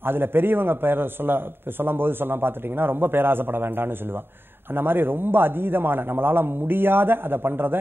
அதில் பெரியவங்க பேர சொல்ல சொல்லும்போது சொல்ல பார்த்துட்டிங்கன்னா ரொம்ப பேராசைப்பட வேண்டாம்னு சொல்லுவாள் அந்த மாதிரி ரொம்ப அதீதமான நம்மளால் முடியாத அதை பண்ணுறத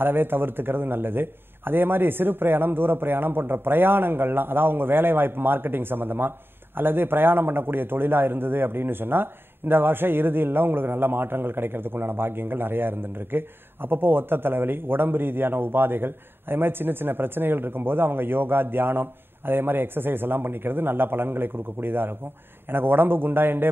அறவே தவிர்த்துக்கிறது நல்லது. அதே மாதிரி சிறு பிரயாணம் தூர பிரயாணம் போன்ற பிரயாணங்கள்லாம் அதாவது அவங்க வேலைவாய்ப்பு மார்க்கெட்டிங் சம்மந்தமாக அல்லது பிரயாணம் பண்ணக்கூடிய தொழிலாக இருந்தது அப்படின்னு சொன்னால் இந்த வருஷ இறுதியில் உங்களுக்கு நல்ல மாற்றங்கள் கிடைக்கிறதுக்கு உண்டான பாக்கியங்கள் நிறையா இருந்துருக்கு அப்பப்போ ஒத்த தலைவலி உடம்பு ரீதியான உபாதைகள் அதே மாதிரி சின்ன சின்ன பிரச்சனைகள் இருக்கும்போது அவங்க யோகா தியானம் அதே மாதிரி எக்ஸசைஸ் எல்லாம் பண்ணிக்கிறது நல்ல பலன்களை கொடுக்கக்கூடியதாக இருக்கும். எனக்கு உடம்பு குண்டாயிண்டே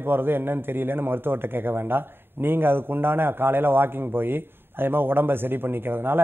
போகிறது என்னன்னு தெரியலன்னு மருத்துவர்கிட்ட கேட்க வேண்டாம். நீங்கள் அதுக்கு உண்டான காலையில் வாக்கிங் போய் அதே மாதிரி உடம்பை சரி பண்ணிக்கிறதுனால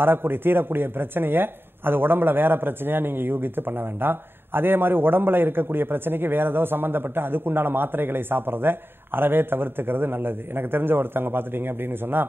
வரக்கூடிய தீரக்கூடிய பிரச்சனையை அது உடம்புல வேறு பிரச்சனையாக நீங்கள் யூகித்து பண்ண வேண்டாம். அதே மாதிரி உடம்புல இருக்கக்கூடிய பிரச்சனைக்கு வேறு ஏதோ சம்மந்தப்பட்ட அதுக்குண்டான மாத்திரைகளை சாப்பிட்றத அறவே தவிர்த்துக்கிறது நல்லது. எனக்கு தெரிஞ்ச ஒருத்தவங்க பார்த்துட்டீங்க அப்படின்னு சொன்னால்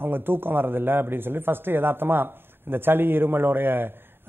அவங்க தூக்கம் வர்றதில்லை அப்படின்னு சொல்லி ஃபஸ்ட்டு யதார்த்தமாக இந்த சளி இருமலோடைய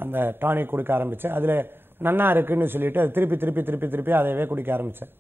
அந்த டானிக் கொடுக்க ஆரம்பித்தேன் அதில் நன்னா இருக்குன்னு சொல்லிட்டு அது திருப்பி திருப்பி திருப்பி திருப்பி அதையவே குடிக்க ஆரம்பித்தேன்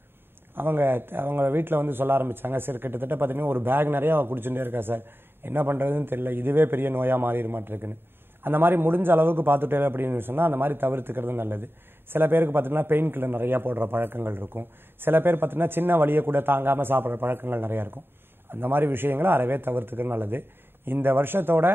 அவங்க அவங்க வீட்டில் வந்து சொல்ல ஆரம்பித்தாங்க சரி கிட்டத்தட்ட பார்த்தீங்கன்னா ஒரு பேக் நிறையா அவள் குடிச்சுட்டே இருக்கா சார். என்ன பண்ணுறதுன்னு தெரியல இதுவே பெரிய நோயாக மாறிட மாட்டிருக்குன்னு அந்த மாதிரி முடிஞ்ச அளவுக்கு பார்த்துட்டே அப்படின்னு சொன்னால் அந்த மாதிரி தவிர்த்துக்கிறது நல்லது. சில பேருக்கு பார்த்தீங்கன்னா பெயின் கில்லர் நிறையா போடுற பழக்கங்கள் இருக்கும். சில பேர் பார்த்தீங்கன்னா சின்ன வழியை கூட தாங்காமல் சாப்பிட்ற பழக்கங்கள் நிறையா இருக்கும். அந்த மாதிரி விஷயங்களை அறவே தவிர்த்துக்கிறது நல்லது. இந்த வருஷத்தோட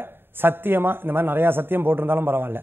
சத்தியமாக இந்த மாதிரி நிறையா சத்தியம் போட்டிருந்தாலும் பரவாயில்ல.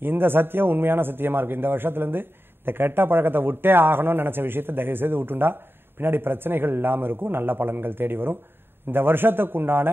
இந்த சத்தியம் உண்மையான சத்தியமாக இருக்குது இந்த வருஷத்துலேருந்து இந்த கெட்ட பழக்கத்தை விட்டே ஆகணும்னு நினச்ச விஷயத்தை தயவுசெய்து விட்டுண்டா பின்னாடி பிரச்சனைகள் இல்லாமல் இருக்கும். நல்ல பலன்கள் தேடி வரும். இந்த வருஷத்துக்குண்டான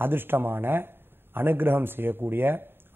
அதிர்ஷ்டமான அனுகிரகம் செய்யக்கூடிய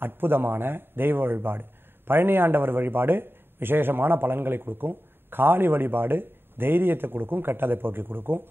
அற்புதமான தெய்வ வழிபாடு பழனி ஆண்டவர் வழிபாடு விசேஷமான பலன்களை கொடுக்கும். காளி வழிபாடு தைரியத்தை கொடுக்கும் கெட்டதை போக்கி கொடுக்கும்.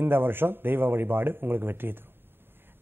இந்த வருஷம் தெய்வ வழிபாடு உங்களுக்கு வெற்றியை தரும்.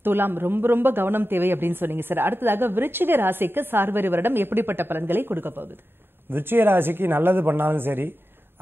துலாம் ரொம்ப ரொம்ப கவனம் தேவை அப்படின்னு சொன்னீங்க சார். அடுத்ததாக விருச்சிக ராசிக்கு சார்வரி வருடம் எப்படிப்பட்ட பலன்களை கொடுக்க போகுது? விருச்சிக ராசிக்கு நல்லது பண்ணாலும் சரி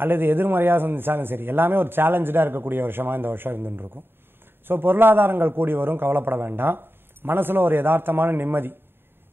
அல்லது எதிர்மறையாக சந்திச்சாலும் சரி எல்லாமே ஒரு சேலஞ்சாக இருக்கக்கூடிய வருஷமாக இந்த வருஷம் இருந்துட்டு இருக்கும் ஸோ பொருளாதாரங்கள் கூடி வரும் கவலைப்பட வேண்டாம். மனசில் ஒரு யதார்த்தமான நிம்மதி.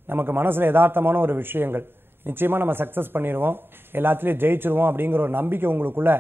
நமக்கு மனசில் யதார்த்தமான ஒரு விஷயங்கள் நிச்சயமாக நம்ம சக்ஸஸ் பண்ணிடுவோம் எல்லாத்துலேயும் ஜெயிச்சிருவோம் அப்படிங்கிற ஒரு நம்பிக்கை உங்களுக்குள்ளே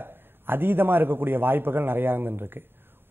அதீதமாக இருக்கக்கூடிய வாய்ப்புகள் நிறையா இருந்துருக்கு.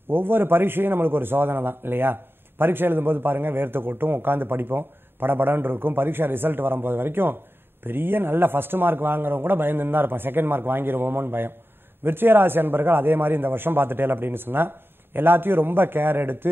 ஒவ்வொரு பரீட்சையும் நம்மளுக்கு ஒரு சோதனை தான் இல்லையா? பரீட்சை எழுதும்போது பாருங்கள் வேர்த்து கொட்டும் உட்காந்து படிப்போம் படபடன்னு இருக்கும். பரீட்சை ரிசல்ட் வரும்போது வரைக்கும் பெரிய நல்ல ஃபஸ்ட்டு மார்க் வாங்குறவங்க கூட பயந்துன்னு தான் இருப்பான் செகண்ட் மார்க் வாங்கிடுவோமோன்னு பயம். விருச்சிகராசி அன்பர்கள் அதே மாதிரி இந்த வருஷம் பார்த்துட்டேல் அப்படின்னு சொன்னால் எல்லாத்தையும் ரொம்ப கேர் எடுத்து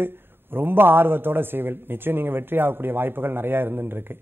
ரொம்ப ஆர்வத்தோட செய்வல் நிச்சயம் நீங்கள் வெற்றி ஆகக்கூடிய வாய்ப்புகள் நிறையா இருந்துருக்கு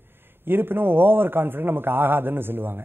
இருப்பினும் ஓவர் கான்ஃபிடென்ட் நமக்கு ஆகாதுன்னு சொல்லுவாங்க.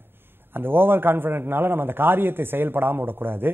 அந்த ஓவர் கான்ஃபிடென்ட்னால நம்ம அந்த காரியத்தை செயல்படாமல் விடக்கூடாது.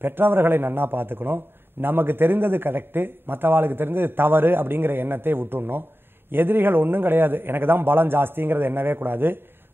பெற்றவர்களை நன்னா பார்த்துக்கணும். நமக்கு தெரிந்தது கரெக்டு மற்றவாளுக்கு தெரிந்தது தவறு அப்படிங்கிற எண்ணத்தை விட்டுடணும் எதிரிகள் ஒன்றும் கிடையாது. எனக்கு தான் பலம் ஜாஸ்திங்கிறது எண்ணவே கூடாது.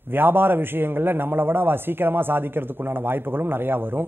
வியாபார விஷயங்களில் நம்மளை விட அவள் சீக்கிரமாக சாதிக்கிறதுக்குண்டான வாய்ப்புகளும் நிறையா வரும்.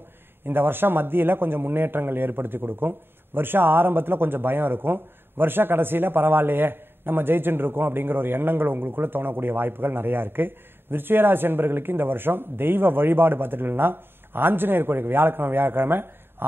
இந்த வருஷம் மத்தியில் கொஞ்சம் முன்னேற்றங்கள் ஏற்படுத்தி கொடுக்கும். வருஷம் ஆரம்பத்தில் கொஞ்சம் பயம் இருக்கும். வருஷ கடைசியில் பரவாயில்லையே நம்ம ஜெயிச்சுட்டு இருக்கோம் அப்படிங்கிற ஒரு எண்ணங்கள் உங்களுக்குள்ளே தோணக்கூடிய வாய்ப்புகள் நிறையா இருக்குது விருச்சிகராசி என்பர்களுக்கு இந்த வருஷம் தெய்வ வழிபாடு பார்த்துட்டீங்கன்னா ஆஞ்சநேயர் கோயிலுக்கு வியாழக்கிழமை வியாழக்கிழமை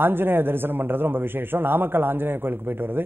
ஆஞ்சநேயர் தரிசனம் பண்ணுறது ரொம்ப விசேஷம். நாமக்கல் ஆஞ்சநேயர் கோயிலுக்கு போயிட்டு வருது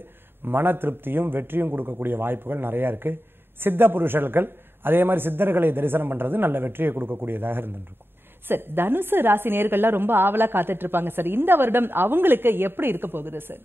மன திருப்தியும் வெற்றியும் கொடுக்கக்கூடிய வாய்ப்புகள் நிறையா இருக்குது சித்த புருஷர்கள் அதே மாதிரி சித்தர்களை தரிசனம் பண்ணுறது நல்ல வெற்றியை கொடுக்கக்கூடியதாக இருந்துருக்கும் சார் தனுசு ராசி நேர்கள்லாம் ரொம்ப ஆவலா காத்துட்டு இருப்பாங்க சார். இந்த வருடம் அவங்களுக்கு எப்படி இருக்க போகுது சார்?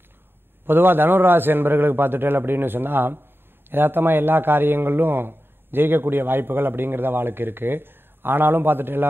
பொதுவாக தனுராசி என்பவர்களுக்கு பார்த்துட்டேன் அப்படின்னு சொன்னால் யதார்த்தமாக எல்லா காரியங்களும் ஜெயிக்கக்கூடிய வாய்ப்புகள் அப்படிங்கிறத அவளுக்கு இருக்குது ஆனாலும் பார்த்துட்டேல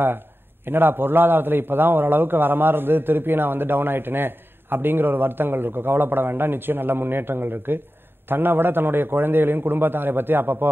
என்னடா பொருளாதாரத்தில் இப்போ தான் ஓரளவுக்கு வர மாதிரி இருந்தது திருப்பி நான் வந்து டவுன் ஆகிட்டேனே அப்படிங்கிற ஒரு வருத்தங்கள் இருக்கும் கவலைப்பட வேண்டாம் நிச்சயம் நல்ல முன்னேற்றங்கள் இருக்குது தன்னை விட தன்னுடைய குழந்தைகளையும் குடும்பத்தாரை பற்றி அப்பப்போ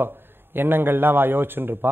எண்ணங்கள்லாம் அவள் யோசிச்சுட்டு இருப்பா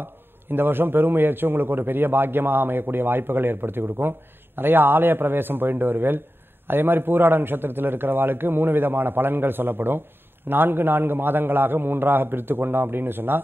இந்த வருஷம் பெருமுயற்சி உங்களுக்கு ஒரு பெரிய பாக்கியமாக அமையக்கூடிய வாய்ப்புகள் ஏற்படுத்தி கொடுக்கும். நிறைய ஆலய பிரவேசம் போயிட்டு வருவேல் அதே மாதிரி பூராட நட்சத்திரத்தில் இருக்கிறவாளுக்கு மூணு விதமான பலன்கள் சொல்லப்படும். நான்கு நான்கு மாதங்களாக மூன்றாக பிரித்து கொண்டோம் அப்படின்னு சொன்னால்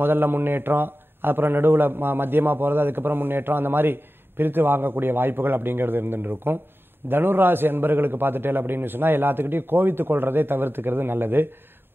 முதல்ல முன்னேற்றம் அப்புறம் நடுவில் ம மத்தியமாக போகிறது அதுக்கப்புறம் முன்னேற்றம் அந்த மாதிரி பிரித்து வாங்கக்கூடிய வாய்ப்புகள் அப்படிங்கிறது இருந்துட்டு இருக்கும். தனுராசி அன்பர்களுக்கு பார்த்துட்டேன் அப்படின்னு சொன்னால் எல்லாத்துக்கிட்டையும் கோவித்து கொள்றதை தவிர்த்துக்கிறது நல்லது.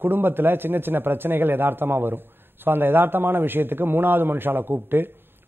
குடும்பத்தில் சின்ன சின்ன பிரச்சனைகள் யதார்த்தமாக வரும். ஸோ அந்த யதார்த்தமான விஷயத்துக்கு மூணாவது மனுஷாலை கூப்பிட்டு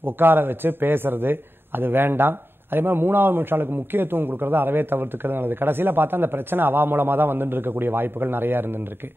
உட்கார வச்சு பேசுறது அது வேண்டாம். அதே மாதிரி மூணாவது மனுஷாளுக்கு முக்கியத்துவம் கொடுக்குறத அறவே தவிர்த்துக்கிறது நல்லது கடைசியில் பார்த்தா அந்த பிரச்சனை அவா மூலமாக தான் வந்துட்டு இருக்கக்கூடிய வாய்ப்புகள் நிறையா இருந்துருக்கு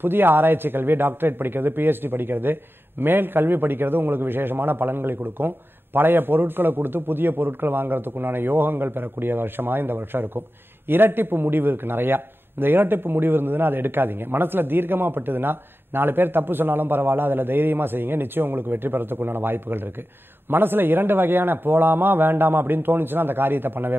புதிய ஆராய்ச்சி கல்வி டாக்டரேட் படிக்கிறது பிஹெச்டி படிக்கிறது மேல் கல்வி படிக்கிறது உங்களுக்கு விசேஷமான பலன்களை கொடுக்கும். பழைய பொருட்களை கொடுத்து புதிய பொருட்கள் வாங்குறதுக்குண்டான யோகங்கள் பெறக்கூடிய வருஷமாக இந்த வருஷம் இருக்கும். இரட்டிப்பு முடிவு இருக்குது நிறையா. இந்த இரட்டிப்பு முடிவு இருந்ததுன்னா அதை எடுக்காதீங்க. மனசில் தீர்க்கமாக பட்டதுன்னா நாலு பேர் தப்பு சொன்னாலும் பரவாயில்ல அதில் தைரியமாக செய்யுங்க. நிச்சயம் உங்களுக்கு வெற்றி பெறத்துக்குண்டான வாய்ப்புகள் இருக்குது மனசில் இரண்டு வகையான போகலாமா வேண்டாமா அப்படின்னு தோணுச்சுன்னா அந்த காரியத்தை பண்ணவே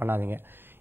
பண்ணாதீங்க.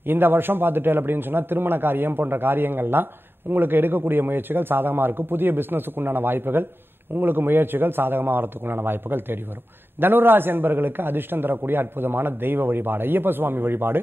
இந்த வருஷம் பார்த்துட்டேன் அப்படின்னு சொன்னால் திருமண காரியம் போன்ற காரியங்கள்லாம் உங்களுக்கு எடுக்கக்கூடிய முயற்சிகள் சாதகமாக இருக்கும் புதிய பிஸ்னஸுக்கு உண்டான வாய்ப்புகள் உங்களுக்கு முயற்சிகள் சாதகமாக வரத்துக்குண்டான வாய்ப்புகள் தேடி வரும். தனுராசி என்பர்களுக்கு அதிர்ஷ்டம் தரக்கூடிய அற்புதமான தெய்வ வழிபாடு ஐயப்ப சுவாமி வழிபாடு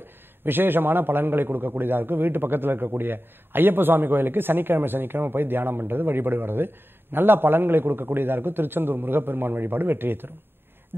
விசேஷமான பலன்களை கொடுக்கக்கூடியதாக இருக்கும். வீட்டு பக்கத்தில் இருக்கக்கூடிய ஐயப்ப சுவாமி கோயிலுக்கு சனிக்கிழமை சனிக்கிழமை போய் தியானம் பண்ணுறது வழிபாடு வர்றது. நல்ல பலன்களை கொடுக்கக்கூடியதாக இருக்கும். திருச்செந்தூர் முருகப்பெருமான் வழிபாடு வெற்றியை தரும்.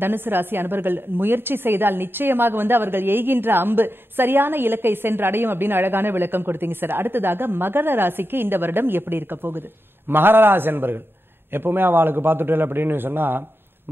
தனுசு ராசி அன்பர்கள் முயற்சி செய்தால் நிச்சயமாக வந்து அவர்கள் எய்கின்ற அம்பு சரியான இலக்கை சென்று அடையும் அப்படின்னு அழகான விளக்கம் கொடுத்தீங்க சார். அடுத்ததாக மகர ராசிக்கு இந்த வருடம் எப்படி இருக்க போகுது? மகர ராசி என்பர்கள் எப்பவுமே அவளுக்கு பார்த்துட்டு அப்படின்னு சொன்னால்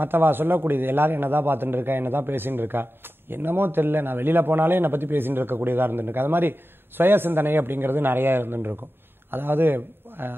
மற்றவா சொல்லக்கூடியது எல்லாரும் என்னதான் பார்த்துட்டு இருக்கா என்னதான் பேசின்னு இருக்கா என்னமோ தெரில நான் வெளியில் போனாலே என்னை பற்றி பேசின்னு இருக்கக்கூடியதாக இருந்துருக்கு அது மாதிரி சுய சிந்தனை அப்படிங்கிறது நிறையா இருந்துருக்கும் அதாவது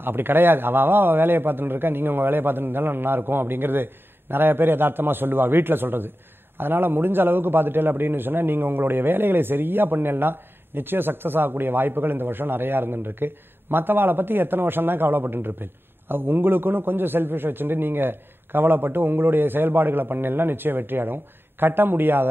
அப்படி கிடையாது. அவள் அவள் வேலையை பார்த்துட்டு இருக்கா. நீங்கள் உங்கள் வேலையை பார்த்துட்டு இருந்தாலும் நல்லா இருக்கும் அப்படிங்கிறது நிறைய பேர் யதார்த்தமாக சொல்லுவாள் வீட்டில் சொல்கிறது அதனால் முடிஞ்ச அளவுக்கு பார்த்துட்டேன் அப்படின்னு சொன்னால் நீங்கள் உங்களுடைய வேலைகளை சரியாக பண்ணலன்னா நிச்சயம் சக்ஸஸ் ஆகக்கூடிய வாய்ப்புகள் இந்த வருஷம் நிறையா இருந்துருக்கு மற்றவாளை பற்றி எத்தனை வருஷம் தான் கவலைப்பட்டுருப்பேன் அது உங்களுக்குன்னு கொஞ்சம் செல்ஃபிஷ் வச்சுட்டு நீங்கள் கவலைப்பட்டு உங்களுடைய செயல்பாடுகளை பண்ணலாம் நிச்சயம் வெற்றியாடும் கட்ட முடியாத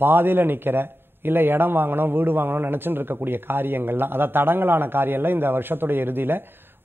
பாதியில் நிற்கிற இல்லை இடம் வாங்கணும் வீடு வாங்கணும்னு நினச்சின்னு இருக்கக்கூடிய காரியங்கள்லாம் அதாவது தடங்களான காரியம்லாம் இந்த வருஷத்துடைய இறுதியில்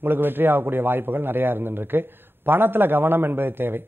உங்களுக்கு வெற்றியாகக்கூடிய வாய்ப்புகள் நிறையா இருந்துருக்கு பணத்தில் கவனம் என்பது தேவை.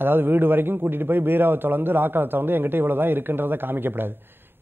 அதாவது வீடு வரைக்கும் கூட்டிகிட்டு போய் பீராவை தொடர்ந்து ராக்களை தொடர்ந்து எங்கிட்ட இவ்வளோ தான் இருக்குன்றதை காமிக்கப்படாது.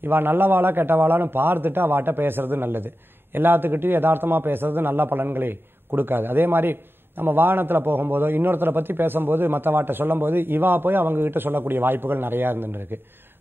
இவா நல்லவாளா கெட்டவாளான்னு பார்த்துட்டு அவாட்ட பேசுறது நல்லது. எல்லாத்துக்கிட்டையும் யதார்த்தமாக பேசுறது நல்ல பலன்களை கொடுக்காது. அதே மாதிரி நம்ம வாகனத்தில் போகும்போதோ இன்னொருத்தரை பற்றி பேசும்போது மற்றவாட்ட சொல்லும்போது இவா போய் அவங்கக்கிட்ட சொல்லக்கூடிய வாய்ப்புகள் நிறையா இருந்துருக்கு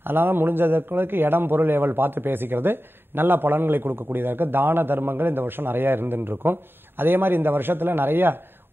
அதனால் முடிஞ்சதுக்கு இடம் பொருள் ஏவல் பார்த்து பேசிக்கிறது. நல்ல பலன்களை கொடுக்கக்கூடியதாக இருக்குது தான தர்மங்கள் இந்த வருஷம் நிறையா இருந்துருக்கும் அதே மாதிரி இந்த வருஷத்தில் நிறைய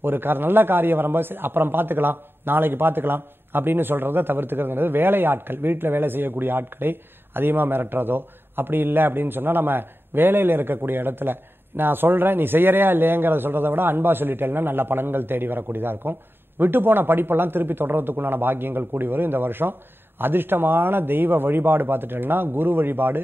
ஒரு க நல்ல காரியம் வரும்போது அப்புறம் பார்த்துக்கலாம். நாளைக்கு பார்த்துக்கலாம் அப்படின்னு சொல்கிறத தவிர்த்துக்கிறதுங்கிறது வேலை ஆட்கள். வீட்டில் வேலை செய்யக்கூடிய ஆட்களை அதிகமாக மிரட்டுறதோ அப்படி இல்லை அப்படின்னு சொன்னால் நம்ம வேலையில் இருக்கக்கூடிய இடத்துல நான் சொல்கிறேன் நீ செய்யறையா இல்லையங்கிறத சொல்கிறத விட அன்பாக சொல்லிட்டேன்னா நல்ல பலன்கள் தேடி வரக்கூடியதாக இருக்கும். விட்டு போன படிப்பெல்லாம் திருப்பி தொடர்றதுக்குண்டான பாக்கியங்கள் கூடி வரும் இந்த வருஷம். அதிர்ஷ்டமான தெய்வ வழிபாடு பார்த்துட்டேன்னா குரு வழிபாடு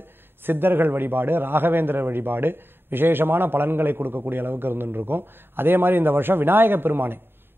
சித்தர்கள் வழிபாடு ராகவேந்திரர் வழிபாடு விசேஷமான பலன்களை கொடுக்கக்கூடிய அளவுக்கு இருந்துருக்கும். அதே மாதிரி இந்த வருஷம் விநாயக பெருமானை.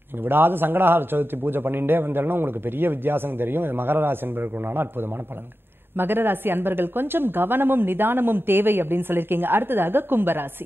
நீங்கள் விடாத சங்கடஹார சதுர்த்தி பூஜை பண்ணிட்டே வந்தேன்னா உங்களுக்கு பெரிய வித்தியாசம் தெரியும். இது மகர ராசி என்பதற்குண்டான அற்புதமான பலன்கள். மகர ராசி அன்பர்கள் கொஞ்சம் கவனமும் நிதானமும் தேவை அப்படின்னு சொல்லியிருக்கீங்க. அடுத்ததாக கும்பராசி.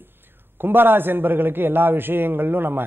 கும்பராசி என்பவர்களுக்கு எல்லா விஷயங்களிலும் நம்ம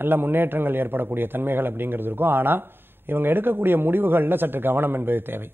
நல்ல முன்னேற்றங்கள் ஏற்படக்கூடிய தன்மைகள் அப்படிங்கிறது இருக்கும். ஆனால் இவங்க எடுக்கக்கூடிய முடிவுகளில் சற்று கவனம் என்பது தேவை.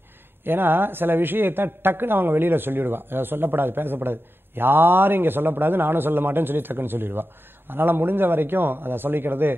ஏன்னா சில விஷயத்தை டக்குன்னு அவங்க வெளியில் சொல்லிவிடுவா சொல்லப்படாது பேசப்படாது. யாரும் இங்கே சொல்லப்படாது நானும் சொல்ல மாட்டேன்னு சொல்லி டக்குன்னு சொல்லிடுவான் அதனால் முடிஞ்ச வரைக்கும் அதை சொல்லிக்கிறது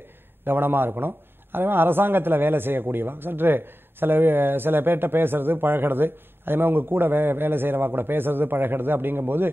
கவனமாக இருக்கணும். அதே மாதிரி அரசாங்கத்தில் வேலை செய்யக்கூடியவா. சற்று சில சில பேர்கிட்ட பேசுறது பழகிறது அதே மாதிரி உங்கள் கூட வே வேலை செய்கிறவா கூட பேசுறது பழகிறது அப்படிங்கும்போது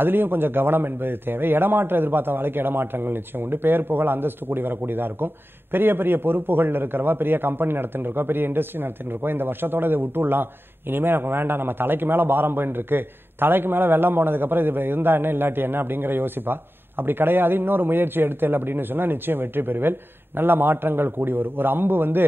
அதுலேயும் கொஞ்சம் கவனம் என்பது தேவை. இடமாற்றம் எதிர்பார்த்த வாழ்க்கை இடமாற்றங்கள் நிச்சயம் உண்டு. பேர் புகழ் அந்தஸ்து கூடி வரக்கூடியதாக இருக்கும். பெரிய பெரிய பொறுப்புகள் இருக்கிறவா பெரிய கம்பெனி நடத்தின்னு இருக்கோம் பெரிய இண்டஸ்ட்ரி நடத்தின்னு இருக்கோம் இந்த வருஷத்தோட இதை விட்டுடலாம். இனிமேல் எனக்கு வேண்டாம். நம்ம தலைக்கு மேலே பாரம் போயின்னு இருக்கு தலைக்கு மேலே வெள்ளம் போனதுக்கப்புறம் இது இருந்தால் என்ன இல்லாட்டி என்ன அப்படிங்கிற யோசிப்பா. அப்படி கிடையாது. இன்னொரு முயற்சி எடுத்தல் அப்படின்னு சொன்னால் நிச்சயம் வெற்றி பெறுவேல் நல்ல மாற்றங்கள் கூடி வரும். ஒரு அம்பு வந்து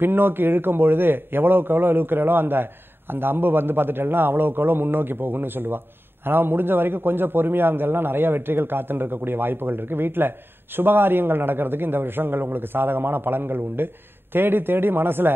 பின்னோக்கி இழுக்கும் பொழுது எவ்வளோக்கு எவ்வளோ இழுக்கிறீங்களோ அந்த அந்த அம்பு வந்து பார்த்துட்டேன்னா அவ்வளோக்கு அவ்வளோ முன்னோக்கி போகும்னு சொல்லுவாள் ஆனால் முடிஞ்ச வரைக்கும் கொஞ்சம் பொறுமையாக இருந்தேன்னா நிறைய வெற்றிகள் காத்துன்னு இருக்கக்கூடிய வாய்ப்புகள் இருக்குது வீட்டில் சுபகாரியங்கள் நடக்கிறதுக்கு இந்த விஷயங்கள் உங்களுக்கு சாதகமான பலன்கள் உண்டு. தேடி தேடி மனசில்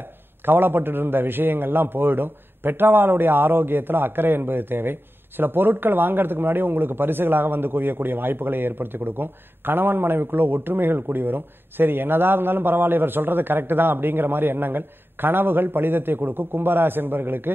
கவலைப்பட்டு இருந்த விஷயங்கள்லாம் போயிடும். பெற்றவாளுடைய ஆரோக்கியத்தில் அக்கறை என்பது தேவை. சில பொருட்கள் வாங்குறதுக்கு முன்னாடி உங்களுக்கு பரிசுகளாக வந்து குவியக்கூடிய வாய்ப்புகளை ஏற்படுத்தி கொடுக்கும். கணவன் மனைவிக்குள்ளே ஒற்றுமைகள் கூடி வரும். சரி என்னதான் இருந்தாலும் பரவாயில்ல இவர் சொல்கிறது கரெக்டு தான் அப்படிங்கிற மாதிரி எண்ணங்கள் கனவுகள் பலிதத்தை கொடுக்கும். கும்பராசி என்பவர்களுக்கு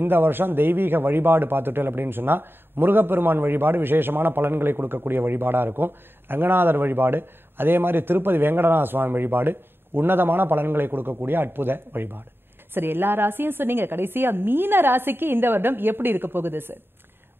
இந்த வருஷம் தெய்வீக வழிபாடு பார்த்துட்டல் அப்படின்னு சொன்னால் முருகப்பெருமான் வழிபாடு விசேஷமான பலன்களை கொடுக்கக்கூடிய வழிபாடாக இருக்கும். ரங்கநாதர் வழிபாடு அதே மாதிரி திருப்பதி வெங்கடநாத சுவாமி வழிபாடு உன்னதமான பலன்களை கொடுக்கக்கூடிய அற்புத வழிபாடு. சரி எல்லா ராசியும் சொன்னீங்க. கடைசியா மீன ராசிக்கு இந்த வருடம் எப்படி இருக்க போகுது சார்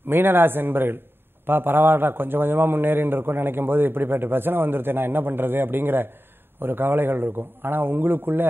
மீனராசி என்பர்கள் பா பரவாயில்ல கொஞ்சம் கொஞ்சமாக முன்னேறின்னு இருக்கும்னு நினைக்கும் போது இப்படிப்பட்ட பிரச்சனை வந்துருது நான் என்ன பண்ணுறது அப்படிங்கிற ஒரு கவலைகள் இருக்கும். ஆனால் உங்களுக்குள்ள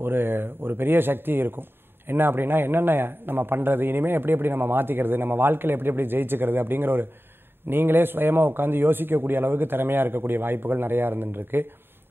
ஒரு ஒரு பெரிய சக்தி இருக்கும். என்ன அப்படின்னா என்னென்ன நம்ம பண்ணுறது இனிமேல் எப்படி எப்படி நம்ம மாற்றிக்கிறது நம்ம வாழ்க்கையில் எப்படி எப்படி ஜெயிச்சுக்கிறது அப்படிங்கிற ஒரு நீங்களே சுயமாக உட்காந்து யோசிக்கக்கூடிய அளவுக்கு திறமையாக இருக்கக்கூடிய வாய்ப்புகள் நிறையா இருந்துருக்கு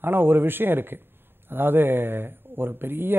ஆனால் ஒரு விஷயம் இருக்குது அதாவது ஒரு பெரிய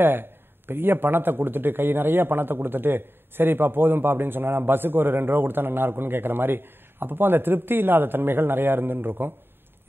பெரிய பணத்தை கொடுத்துட்டு கை நிறைய பணத்தை கொடுத்துட்டு சரிப்பா போதும்ப்பா அப்படின்னு சொன்னால் பஸ்ஸுக்கு ஒரு ரெண்டு ரூபா கொடுத்தா நல்லா இருக்கும்னு கேட்குற மாதிரி அப்பப்போ அந்த திருப்தி இல்லாத தன்மைகள் நிறையா இருந்துன்னு இருக்கும்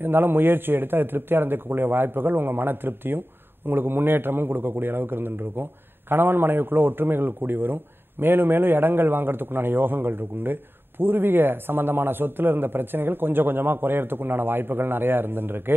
இருந்தாலும் முயற்சி எடுத்து அது திருப்தியாக இருந்துக்கக்கூடிய வாய்ப்புகள் உங்கள் மன திருப்தியும் உங்களுக்கு முன்னேற்றமும் கொடுக்கக்கூடிய அளவுக்கு இருந்துருக்கும் கணவன் மனைவிக்குள்ளே ஒற்றுமைகள் கூடி வரும். மேலும் மேலும் இடங்கள் வாங்குறதுக்குண்டான யோகங்கள் இருக்குண்டு. பூர்வீக சம்பந்தமான சொத்துல இருந்த பிரச்சனைகள் கொஞ்சம் கொஞ்சமாக குறையறதுக்குண்டான வாய்ப்புகள் நிறையா இருந்துருக்கு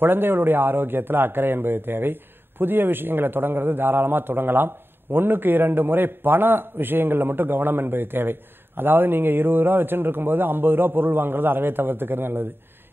குழந்தைகளுடைய ஆரோக்கியத்தில் அக்கறை என்பது தேவை. புதிய விஷயங்களை தொடங்குறது தாராளமாக தொடங்கலாம். ஒன்றுக்கு இரண்டு முறை பண விஷயங்களில் மட்டும் கவனம் என்பது தேவை. அதாவது நீங்கள் இருபது ரூபா வச்சுட்டு இருக்கும்போது ஐம்பது ரூபா பொருள் வாங்குறது அறவே தவிர்த்துக்கிறது நல்லது.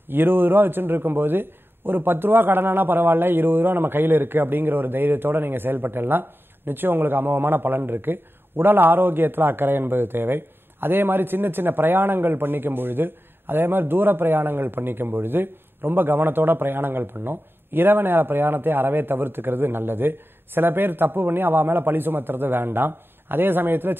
இருபது ரூபா வச்சுட்டு இருக்கும்போது ஒரு பத்து ரூபா கடனானா பரவாயில்ல இருபது ரூபா நம்ம கையில் இருக்குது அப்படிங்கிற ஒரு தைரியத்தோடு நீங்கள் செயல்பட்டலாம் நிச்சயம் உங்களுக்கு அமோகமான பலன் இருக்குது உடல் ஆரோக்கியத்தில் அக்கறை என்பது தேவை. அதே மாதிரி சின்ன சின்ன பிரயாணங்கள் பண்ணிக்கும் பொழுது அதே மாதிரி தூர பிரயாணங்கள் பண்ணிக்கும் பொழுது ரொம்ப கவனத்தோட பிரயாணங்கள் பண்ணோம். இரவு நேர பிரயாணத்தை அறவே தவிர்த்துக்கிறது நல்லது. சில பேர் தப்பு பண்ணி அவள் மேலே பழி சுமத்துறது வேண்டாம். அதே சமயத்தில்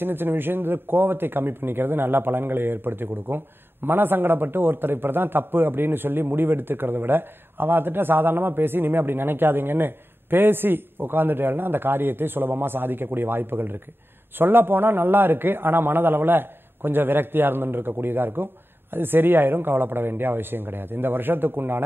சின்ன சின்ன விஷயத்தில் கோவத்தை கம்மி பண்ணிக்கிறது நல்ல பலன்களை ஏற்படுத்தி கொடுக்கும். மன சங்கடப்பட்டு ஒருத்தர் இப்படி தான் தப்பு அப்படின்னு சொல்லி முடிவெடுத்துக்கிறத விட அவர்கிட்ட சாதாரணமாக பேசி இனிமேல் அப்படி நினைக்காதீங்கன்னு பேசி உட்காந்துட்டேன்னா அந்த காரியத்தை சுலபமாக சாதிக்கக்கூடிய வாய்ப்புகள் இருக்குது சொல்லப்போனால் நல்லா இருக்குது ஆனால் மனதளவில் கொஞ்சம் விரக்தியாக இருந்துருக்கக்கூடியதாக இருக்கும். அது சரியாயிரும் கவலைப்பட வேண்டிய அவசியம் கிடையாது. இந்த வருஷத்துக்குண்டான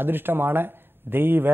அதிர்ஷ்டமான தெய்வ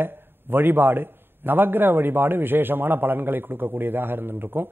வழிபாடு நவக்கிரக வழிபாடு விசேஷமான பலன்களை கொடுக்கக்கூடியதாக இருந்துருக்கும்.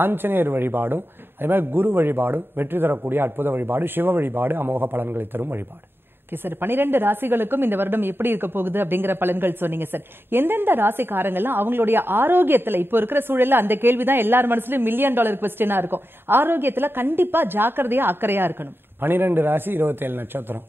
ஆஞ்சநேயர் வழிபாடும் அதே மாதிரி குரு வழிபாடும் வெற்றி தரக்கூடிய அற்புத வழிபாடு சிவ வழிபாடு அமோக பலன்களை தரும் வழிபாடு. ஓகே சார் பனிரெண்டு ராசிகளுக்கும் இந்த வருடம் எப்படி இருக்க போகுது அப்படிங்கிற பலன்கள் சொன்னீங்க சார் எந்தெந்த ராசிக்காரங்கள்லாம் அவங்களுடைய ஆரோக்கியத்துல இப்போ இருக்கிற சூழல்ல அந்த கேள்விதான் எல்லார் மனசுலயும் மில்லியன் டாலர் கொஸ்டினா இருக்கும். ஆரோக்கியத்துல கண்டிப்பா ஜாக்கிரதையா அக்கறையா இருக்கணும். பன்னிரெண்டு ராசி இருபத்தேழு நட்சத்திரம்.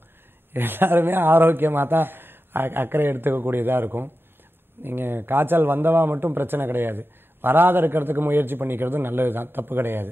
எல்லாருமே ஆரோக்கியமாக தான் அக்கறை எடுத்துக்கக்கூடியதாக இருக்கும். நீங்கள் காய்ச்சல் வந்தவா மட்டும் பிரச்சனை கிடையாது. வராத இருக்கிறதுக்கு முயற்சி பண்ணிக்கிறது நல்லது தான். தப்பு கிடையாது.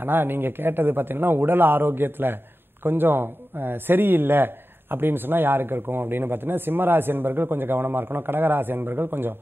ஆனால் நீங்கள் கேட்டது பார்த்தீங்கன்னா உடல் ஆரோக்கியத்தில் கொஞ்சம் சரியில்லை அப்படின்னு சொன்னால் யாருக்கு இருக்கும் அப்படின்னு பார்த்தீங்கன்னா சிம்மராசி என்பர்கள் கொஞ்சம் கவனமாக இருக்கணும். கடகராசி என்பர்கள் கொஞ்சம்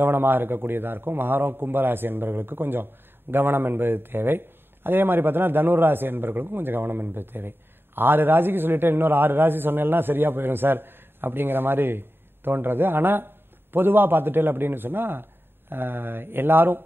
கவனமாக இருக்கக்கூடியதாக இருக்கும். மகரம் கும்பராசி என்பர்களுக்கு கொஞ்சம் கவனம் என்பது தேவை. அதே மாதிரி பார்த்தீங்கன்னா தனுர் ராசி என்பவர்களுக்கும் கொஞ்சம் கவனம் என்பது தேவை. ஆறு ராசிக்கு சொல்லிவிட்டு இன்னொரு ஆறு ராசி சொன்னேன்னா சரியாக போயிடும் சார் அப்படிங்கிற மாதிரி தோன்றது. ஆனால் பொதுவாக பார்த்துட்டேன் அப்படின்னு சொன்னால் எல்லாரும்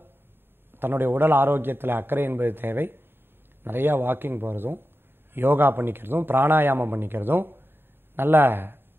தன்னுடைய உடல் ஆரோக்கியத்தில் அக்கறை என்பது தேவை. நிறையா வாக்கிங் போகிறதும் யோகா பண்ணிக்கிறதும் பிராணாயாமம் பண்ணிக்கிறதும் நல்ல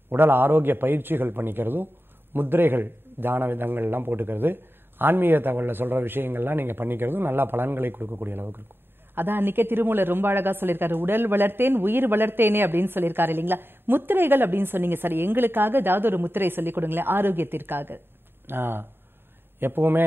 உடல் ஆரோக்கிய பயிற்சிகள் பண்ணிக்கிறதும் முத்திரைகள் தியான விதங்கள்லாம் போட்டுக்கிறது ஆன்மீக தகவலில் சொல்கிற விஷயங்கள்லாம் நீங்கள் பண்ணிக்கிறதும் நல்ல பலன்களை கொடுக்கக்கூடிய அளவுக்கு இருக்கும். அதான் அன்னைக்கே திருமூலர் ரொம்ப அழகா சொல்லியிருக்காரு. உடல் வளர்த்தேன் உயிர் வளர்த்தேனே அப்படின்னு சொல்லியிருக்காரு இல்லைங்களா? முத்திரைகள் அப்படின்னு சொன்னீங்க சார். எங்களுக்காக ஏதாவது ஒரு முத்திரை சொல்லி கொடுங்களேன் ஆரோக்கியத்திற்காக. எப்பவுமே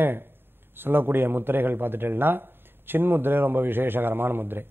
சொல்லக்கூடிய முத்திரைகள் பார்த்துட்டேன்னா சின்முத்திரை ரொம்ப விசேஷகரமான முத்திரை.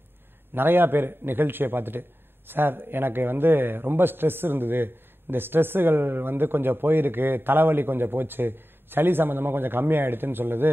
நிறையா பேர் நிகழ்ச்சியை பார்த்துட்டு சார் எனக்கு வந்து ரொம்ப ஸ்ட்ரெஸ் இருந்தது. இந்த ஸ்ட்ரெஸ்ஸுகள் வந்து கொஞ்சம் போயிருக்கு. தலைவலி கொஞ்சம் போச்சு. சளி சம்மந்தமாக கொஞ்சம் கம்மியாகிடுச்சுன்னு சொல்லுது.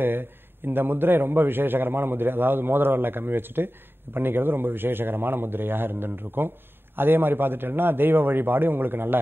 இந்த முத்திரை ரொம்ப விசேஷகரமான முதிரை அதாவது மோதிரவரில் கம்மி வச்சுட்டு பண்ணிக்கிறது ரொம்ப விசேஷகரமான முதிரையாக இருந்துருக்கும் அதே மாதிரி பார்த்துட்டேன்னா தெய்வ வழிபாடு உங்களுக்கு நல்ல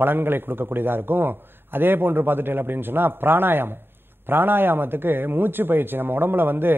பலன்களை கொடுக்கக்கூடியதாக இருக்கும். அதே போன்று பார்த்துட்டேன் அப்படின்னு சொன்னால் பிராணாயாமம். பிராணாயாமத்துக்கு மூச்சு பயிற்சி. நம்ம உடம்புல வந்து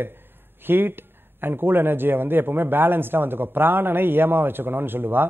ஹீட் அண்ட் கூல் எனர்ஜியை வந்து எப்பவுமே பேலன்ஸ்டாக வந்துக்கும். பிராணனை ஏமாக வச்சுக்கணும்னு சொல்லுவா.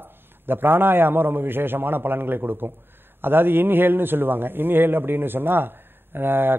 இந்த பிராணாயாமம் ரொம்ப விசேஷமான பலன்களை கொடுக்கும். அதாவது இன்ஹேல்னு சொல்லுவாங்க. இன்ஹேல் அப்படின்னு சொன்னால்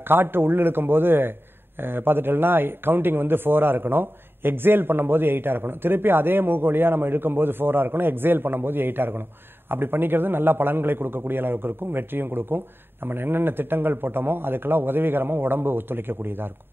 காற்று உள்ளிழுக்கும்போது போது பார்த்துட்டோம்னா கவுண்டிங் வந்து ஃபோராக இருக்கணும். எக்ஸேல் பண்ணும்போது எயிட்டாக இருக்கணும். திருப்பி அதே மூக்கு வழியாக நம்ம இழுக்கும்போது ஃபோராக இருக்கணும். எக்ஸேல் பண்ணும்போது எயிட்டாக இருக்கணும். அப்படி பண்ணிக்கிறது நல்ல பலன்களை கொடுக்கக்கூடிய அளவுக்கு இருக்கும். வெற்றியும் கொடுக்கும். நம்ம என்னென்ன திட்டங்கள் போட்டோமோ அதுக்கெல்லாம் உதவிகரமாக உடம்பு ஒத்துழைக்கக்கூடியதாக இருக்கும்.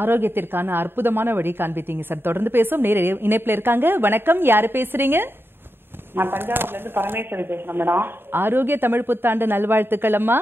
ஆரோக்கியத்திற்கான அற்புதமான வழி காண்பித்தீங்க சார். தொடர்ந்து பேசும் நேர இணைப்புல இருக்காங்க. வணக்கம். யாரு பேசுறீங்க? நான் தஞ்சாவூர்ல இருந்து பரமேஸ்வரி பேசுறேன் மேடம். ஆரோக்கிய தமிழ் புத்தாண்டு நல்வாழ்த்துக்கள் அம்மா.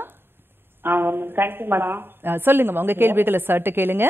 Thank you madam. சொல்லுங்கம்மா. உங்க கேள்விகளை சர்ட்டு கேளுங்க.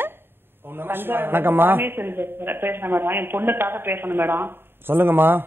வணக்கம்மா. பரமேஸ்வரி பேசுறேன் மேடம் என் பொண்ணுக்காக பேசணும் மேடம். சொல்லுங்கம்மா.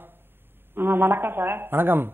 ஆ, வணக்கம் சார். வணக்கம்.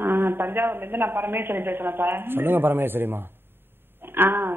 ஆ, தஞ்சாவூர்ல இருந்து நான் பரமேஸ்வரி பேசுறேன் சார். சொல்லுங்க பரமேஸ்வரிம்மா. ஆ,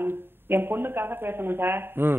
என் பொண்ணுக்காக பேசணும் சார். ம்.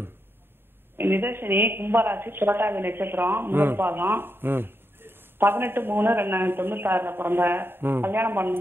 நிதர்ஷினி கும்பராசி சுரட்டாதி நட்சத்திரம் முதல் பாதம் பதினெட்டு மூணு ரெண்டாயிரத்தி தொண்ணூத்தாறுல பிறந்த ம். கல்யாணம் பண்ண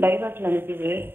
டைவர்ஸ்ல நிக்குது.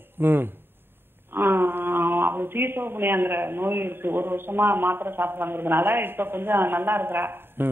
ம் ஆஹ் அவள் சீசோகுனியாங்கிற நோய் இருக்கு. ஒரு வருஷமா மாத்திரை சாப்பிடறாங்கிறதுனால இப்ப கொஞ்சம் நல்லா இருக்கிறா.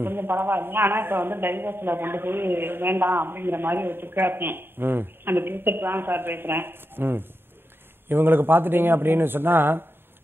கொஞ்சம் பரவாயில்ல ஆனா இப்ப வந்து டைவர்ஸ்ல கொண்டு போய் வேண்டாம் அப்படிங்கிற மாதிரி வச்சிருக்காங்க ம். அந்த டீச்சர் தான் சார் பேசுறேன். இவங்களுக்கு பார்த்துட்டீங்க அப்படின்னு சொன்னால்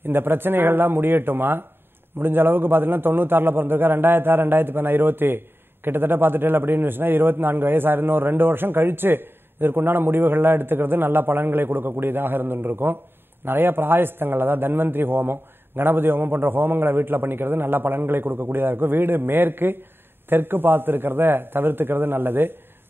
இந்த பிரச்சனைகள்லாம் முடியட்டுமா? முடிஞ்ச அளவுக்கு பார்த்தீங்கன்னா தொண்ணூத்தாறில் பிறந்திருக்கா. ரெண்டாயிரத்தி ஆறு ரெண்டாயிரத்தி பதினா இருபத்தி. கிட்டத்தட்ட பார்த்துட்டு அப்படின்னு சொன்னால் இருபத்தி நான்கு வயசு இன்னும் ஒரு ரெண்டு வருஷம் கழித்து இதற்குண்டான முடிவுகள்லாம் எடுத்துக்கிறது நல்ல பலன்களை கொடுக்கக்கூடியதாக இருந்துருக்கும். நிறைய பிராயஸ்தங்கள் அதாவது தன்வந்திரி ஹோமம் கணபதி ஹோமம் போன்ற ஹோமங்களை வீட்டில் பண்ணிக்கிறது நல்ல பலன்களை கொடுக்கக்கூடியதாக இருக்கும். வீடு மேற்கு தெற்கு பார்த்து இருக்கிறத தவிர்த்துக்கிறது நல்லது.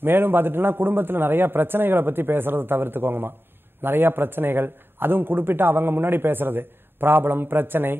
மேலும் பார்த்துட்டோம்னா குடும்பத்தில் நிறையா பிரச்சனைகளை பற்றி பேசுகிறத தவிர்த்துக்கோங்கம்மா. நிறையா பிரச்சனைகள் அதுவும் குறிப்பிட்டு அவங்க முன்னாடி பேசுகிறது ப்ராப்ளம் பிரச்சனை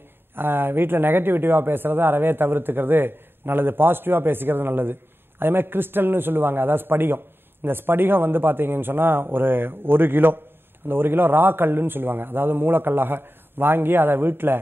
வீட்டில் நெகட்டிவிட்டிவாக பேசுகிறத அறவே தவிர்த்துக்கிறது நல்லது. பாசிட்டிவாக பேசிக்கிறது நல்லது. அதே மாதிரி கிறிஸ்டல்னு சொல்லுவாங்க அதாவது ஸ்படிகம். இந்த ஸ்படிகம் வந்து பார்த்தீங்கன்னு சொன்னால் ஒரு ஒரு கிலோ. அந்த ஒரு கிலோ ரா கல்லுன்னு சொல்லுவாங்க. அதாவது மூலக்கல்லாக வாங்கி அதை வீட்டில்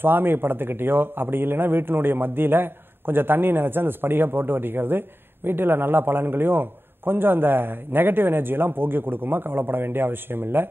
சுவாமி படத்துக்கிட்டேயோ அப்படி இல்லைன்னா வீட்டினுடைய மத்தியில் கொஞ்சம் தண்ணி நினச்சி அந்த ஸ்படிகம் போட்டு வடிக்கிறது. வீட்டில் நல்ல பலன்களையும் கொஞ்சம் அந்த நெகட்டிவ் எனர்ஜியெல்லாம் போக்கி கொடுக்குமா கவலைப்பட வேண்டிய அவசியம் இல்லை.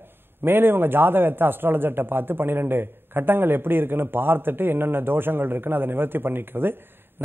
மேலே இவங்க ஜாதகத்தை அஸ்ட்ராலஜர்கிட்ட பார்த்து பன்னிரெண்டு கட்டங்கள் எப்படி இருக்குன்னு பார்த்துட்டு என்னென்ன தோஷங்கள் இருக்குன்னு அதை நிவர்த்தி பண்ணிக்கிறது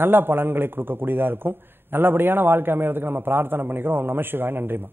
நல்ல பலன்களை கொடுக்கக்கூடியதாக இருக்கும். நல்லபடியான வாழ்க்கை அமைகிறதுக்கு நம்ம பிரார்த்தனை பண்ணிக்கிறோம். ஓம் நம சிவாய். நன்றிமா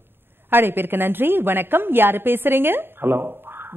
அழைப்பிற்கு நன்றி. வணக்கம். யாரு பேசுறீங்க? ஹலோ.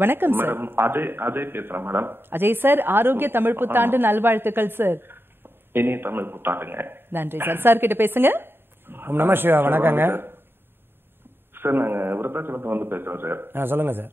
வணக்கம் சார் மேடம் அஜய் அஜய் பேசுறேன் மேடம். அஜய் சார் ஆரோக்கிய தமிழ் புத்தாண்டு நல்வாழ்த்துக்கள் சார் இனிய தமிழ் புத்தாண்டுங்க. நன்றி சார் சார் கிட்ட பேசுங்க. நம சிவாய் வணக்கங்க. சார் நாங்க விருத்தாச்சலத்துல வந்து பேசுறோம் சார் சொல்லுங்க சார்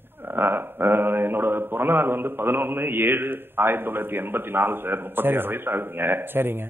என்னோட பிறந்த நாள் வந்து பதினொன்னு ஏழு ஆயிரத்தி தொள்ளாயிரத்தி எண்பத்தி நாலு சார் முப்பத்தி. ஆறு வயசு ஆகுதுங்க. சரிங்க.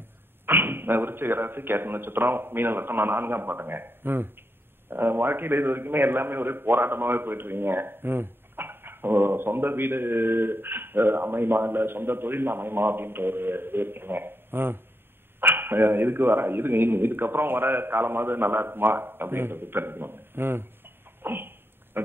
நான் விருச்சிக ராசி கேட்ட நட்சத்திரம் மீன லட்சம் நான் நான்காம் பாட்டுங்க. வாழ்க்கையில இது வரைக்குமே எல்லாமே ஒரே போராட்டமாவே போயிட்டு இருக்கீங்க சொந்த வீடு அஹ், அமையுமா இல்ல சொந்த தொழில் அமையுமா அப்படின்ற ஒரு இது இருக்குங்க. இதுக்கு வர இது இது- இதுக்கப்புறம் வர காலமாவது நல்லா இருக்குமா அப்படின்றது தெரிஞ்சுக்கணும் ம்.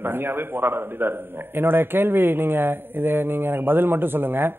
தனியாவே போராட வேண்டியதா இருக்குங்க. என்னோட கேள்வி நீங்கள் இது நீங்கள் எனக்கு பதில் மட்டும் சொல்லுங்கள்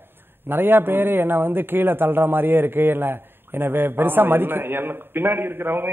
நிறையா பேர் என்னை வந்து கீழே தள்ளுற மாதிரியே இருக்குது என்னை என்னை வெ- பெருசா மதிக்க எனக்கு பின்னாடி இருக்கிறவங்க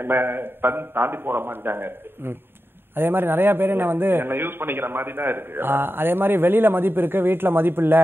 என்னை தாண்டி போற மாதிரி தாங்க. அதே மாதிரி நிறையா பேர் என்னை வந்து என்னை யூஸ் பண்ணிக்கிற மாதிரி தான் இருக்கு அதே மாதிரி வெளியில மதிப்பு இருக்கு வீட்ல மதிப்பு இல்ல.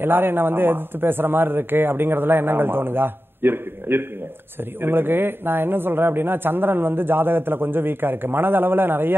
எல்லாரும் என்ன வந்து எதிர்த்து பேசுற மாதிரி இருக்கு அப்படிங்கறதெல்லாம் எண்ணங்கள் தோணுதா? இருக்குங்க இருக்குங்க. சரி உங்களுக்கு நான் என்ன சொல்றேன் அப்படின்னா சந்திரன் வந்து ஜாதகத்துல கொஞ்சம் வீக்கா இருக்கு. மனதளவுல நிறைய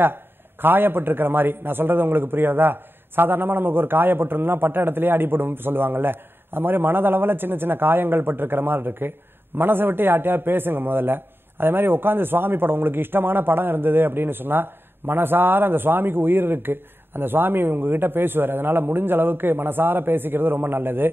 காயப்பட்டிருக்கிற மாதிரி. நான் சொல்றது உங்களுக்கு புரியாதா சாதாரணமா நமக்கு ஒரு காயப்பட்டிருந்தா பட்ட இடத்துலயே அடிபடும் சொல்லுவாங்கல்ல. அது மாதிரி மனதளவில் சின்ன சின்ன காயங்கள் பட்டிருக்கிற மாதிரி இருக்குது மனசை விட்டு யார்ட்டையாவது பேசுங்க முதல்ல. அதே மாதிரி உட்காந்து சுவாமி படம் உங்களுக்கு இஷ்டமான படம் இருந்தது அப்படின்னு சொன்னால் மனசார அந்த சுவாமிக்கு உயிர் இருக்குது அந்த சுவாமி உங்ககிட்ட பேசுவார். அதனால் முடிஞ்ச அளவுக்கு மனசார பேசிக்கிறது ரொம்ப நல்லது.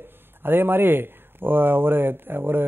அதே மாதிரி ஒரு ஒரு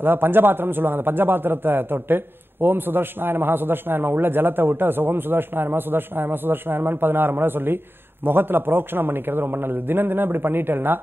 அதாவது பஞ்சபாத்திரம்னு சொல்லுவாங்க. அந்த பஞ்சபாத்திரத்தை தொட்டு ஓம் சுதர்ஷ்ணாய மகா உள்ள ஜலத்தை விட்டு அது ஓம் சுதர்ஷ்ணாய நமஹ சுதர்ஷ்ணாய பதினாறு முறை சொல்லி முகத்தில் புரோக்ஷனம் பண்ணிக்கிறது ரொம்ப நல்லது. தினம் தினம் இப்படி பண்ணிட்டேன்னா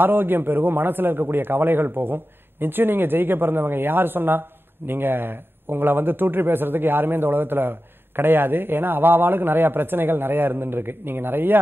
ஆரோக்கியம் பெருகும் மனசில் இருக்கக்கூடிய கவலைகள் போகும். நிச்சயம் நீங்கள் ஜெயிக்க பிறந்தவங்க யார் சொன்னால் நீங்கள் உங்களை வந்து தூற்றி பேசுறதுக்கு யாருமே இந்த உலகத்தில் கிடையாது. ஏன்னா அவாவாளுக்கு நிறையா பிரச்சனைகள் நிறையா இருந்துருக்கு நீங்கள் நிறையா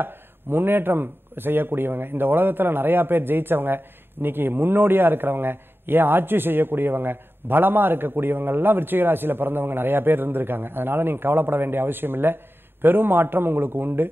முன்னேற்றம் செய்யக்கூடியவங்க இந்த உலகத்தில் நிறையா பேர் ஜெயித்தவங்க இன்னைக்கு முன்னோடியாக இருக்கிறவங்க ஏன் ஆட்சி செய்யக்கூடியவங்க பலமாக இருக்கக்கூடியவங்கள்லாம் விருச்சிகராசியில் பிறந்தவங்க நிறையா பேர் இருந்திருக்காங்க. அதனால் நீங்கள் கவலைப்பட வேண்டிய அவசியம் இல்லை. பெரும் மாற்றம் உங்களுக்கு உண்டு.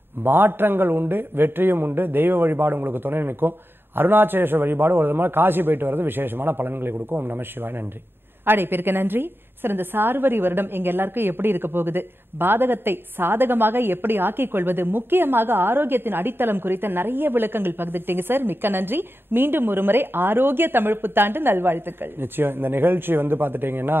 மாற்றங்கள் உண்டு வெற்றியும் உண்டு. தெய்வ வழிபாடு உங்களுக்கு துணை நிற்கும். அருணாச்சலேஸ்வர வழிபாடு ஒரு விதமாக காசி போயிட்டு வர்றது விசேஷமான பலன்களை கொடுக்கும். நம சிவாய் நன்றி. அழைப்பிற்கு நன்றி. சார் இந்த சார்வரி வருடம் எங்க எல்லாருக்கும் எப்படி இருக்க போகுது? பாதகத்தை சாதகமாக எப்படி ஆக்கிக் கொள்வது? முக்கியமாக ஆரோக்கியத்தின் அடித்தளம் குறித்த நிறைய விளக்கங்கள் பகிர்ந்துட்டீங்க சார். மிக்க நன்றி. மீண்டும் ஒருமுறை ஆரோக்கிய தமிழ் புத்தாண்டு நல்வாழ்த்துக்கள். நிச்சயம். இந்த நிகழ்ச்சி வந்து பார்த்துட்டிங்கன்னா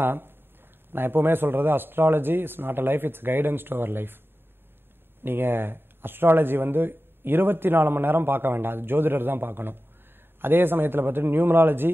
நான் எப்போவுமே சொல்கிறது astrology is not a life it's guidance to our life நீங்கள் அஸ்ட்ராலஜி வந்து இருபத்தி நாலு மணி நேரம் பார்க்க வேண்டாம். அது ஜோதிடர் தான் பார்க்கணும். அதே சமயத்தில் பார்த்துட்டு நியூமராலஜி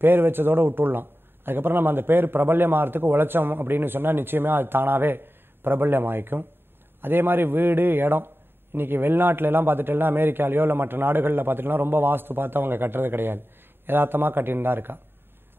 பேர் வச்சதோடு விட்டுடலாம். அதுக்கப்புறம் நம்ம அந்த பேர் பிரபல்யமாகறதுக்கு உழைச்சோம் அப்படின்னு சொன்னால் நிச்சயமே அது தானாகவே பிரபல்யமாகிக்கும் அதே மாதிரி வீடு இடம் இன்றைக்கி வெளிநாட்டிலலாம் எல்லாம் அமெரிக்காலேயோ இல்லை மற்ற நாடுகளில் பார்த்துட்டுனா ரொம்ப வாஸ்து பார்த்து அவங்க கட்டுறது கிடையாது. யதார்த்தமாக கட்டின்னு தான் இருக்கா.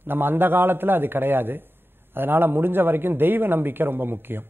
நம்ம அந்த காலத்தில் அது கிடையாது. அதனால் முடிஞ்ச வரைக்கும் தெய்வ நம்பிக்கை ரொம்ப முக்கியம்.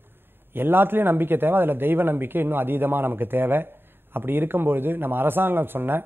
எல்லாத்துலேயும் நம்பிக்கை தேவை அதில் தெய்வ நம்பிக்கை இன்னும் அதீதமாக நமக்கு தேவை. அப்படி இருக்கும்பொழுது நம்ம அரசாங்கம் சொன்ன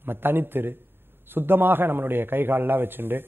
நம்ம தனித்திரு சுத்தமாக நம்மளுடைய கை காலெல்லாம் வச்சுண்டு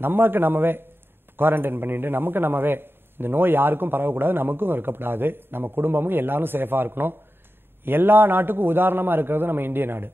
நமக்கு நம்மவே குவாரண்டைன் பண்ணிட்டு நமக்கு நம்மவே இந்த நோய் யாருக்கும் பரவக்கூடாது நமக்கும் இருக்கக்கூடாது நம்ம குடும்பமும் எல்லாரும் சேஃபாக இருக்கணும். எல்லா நாட்டுக்கும் உதாரணமாக இருக்கிறது நம்ம இந்திய நாடு.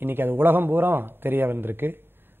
இன்னைக்கு அது உலகம் பூரா தெரிய வந்திருக்கு.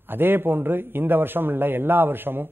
அதே போன்று இந்த வருஷம் இல்லை எல்லா வருஷமும்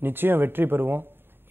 நிச்சயம் வெற்றி பெறுவோம்.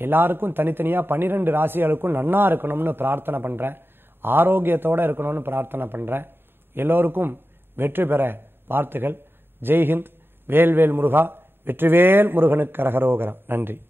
எல்லாருக்கும் தனித்தனியாக பன்னிரெண்டு ராசிகளுக்கும் நன்னா இருக்கணும்னு பிரார்த்தனை பண்ணுறேன் ஆரோக்கியத்தோடு இருக்கணும்னு பிரார்த்தனை பண்ணுறேன் எல்லோருக்கும் வெற்றி பெற வாழ்த்துகள். ஜெய்ஹிந்த் வேல்வேல் முருகா. வெற்றிவேல் முருகனுக்கு கரகரோகரம். நன்றி.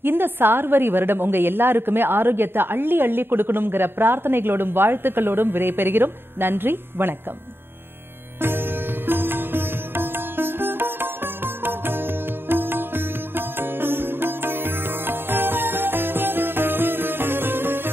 இந்த சார்வரி வருடம் உங்க எல்லாருக்குமே ஆரோக்கியத்தை அள்ளி அள்ளி கொடுக்கணுங்கிற பிரார்த்தனைகளோடும் வாழ்த்துக்களோடும் விடைபெறுகிறோம். நன்றி. வணக்கம்.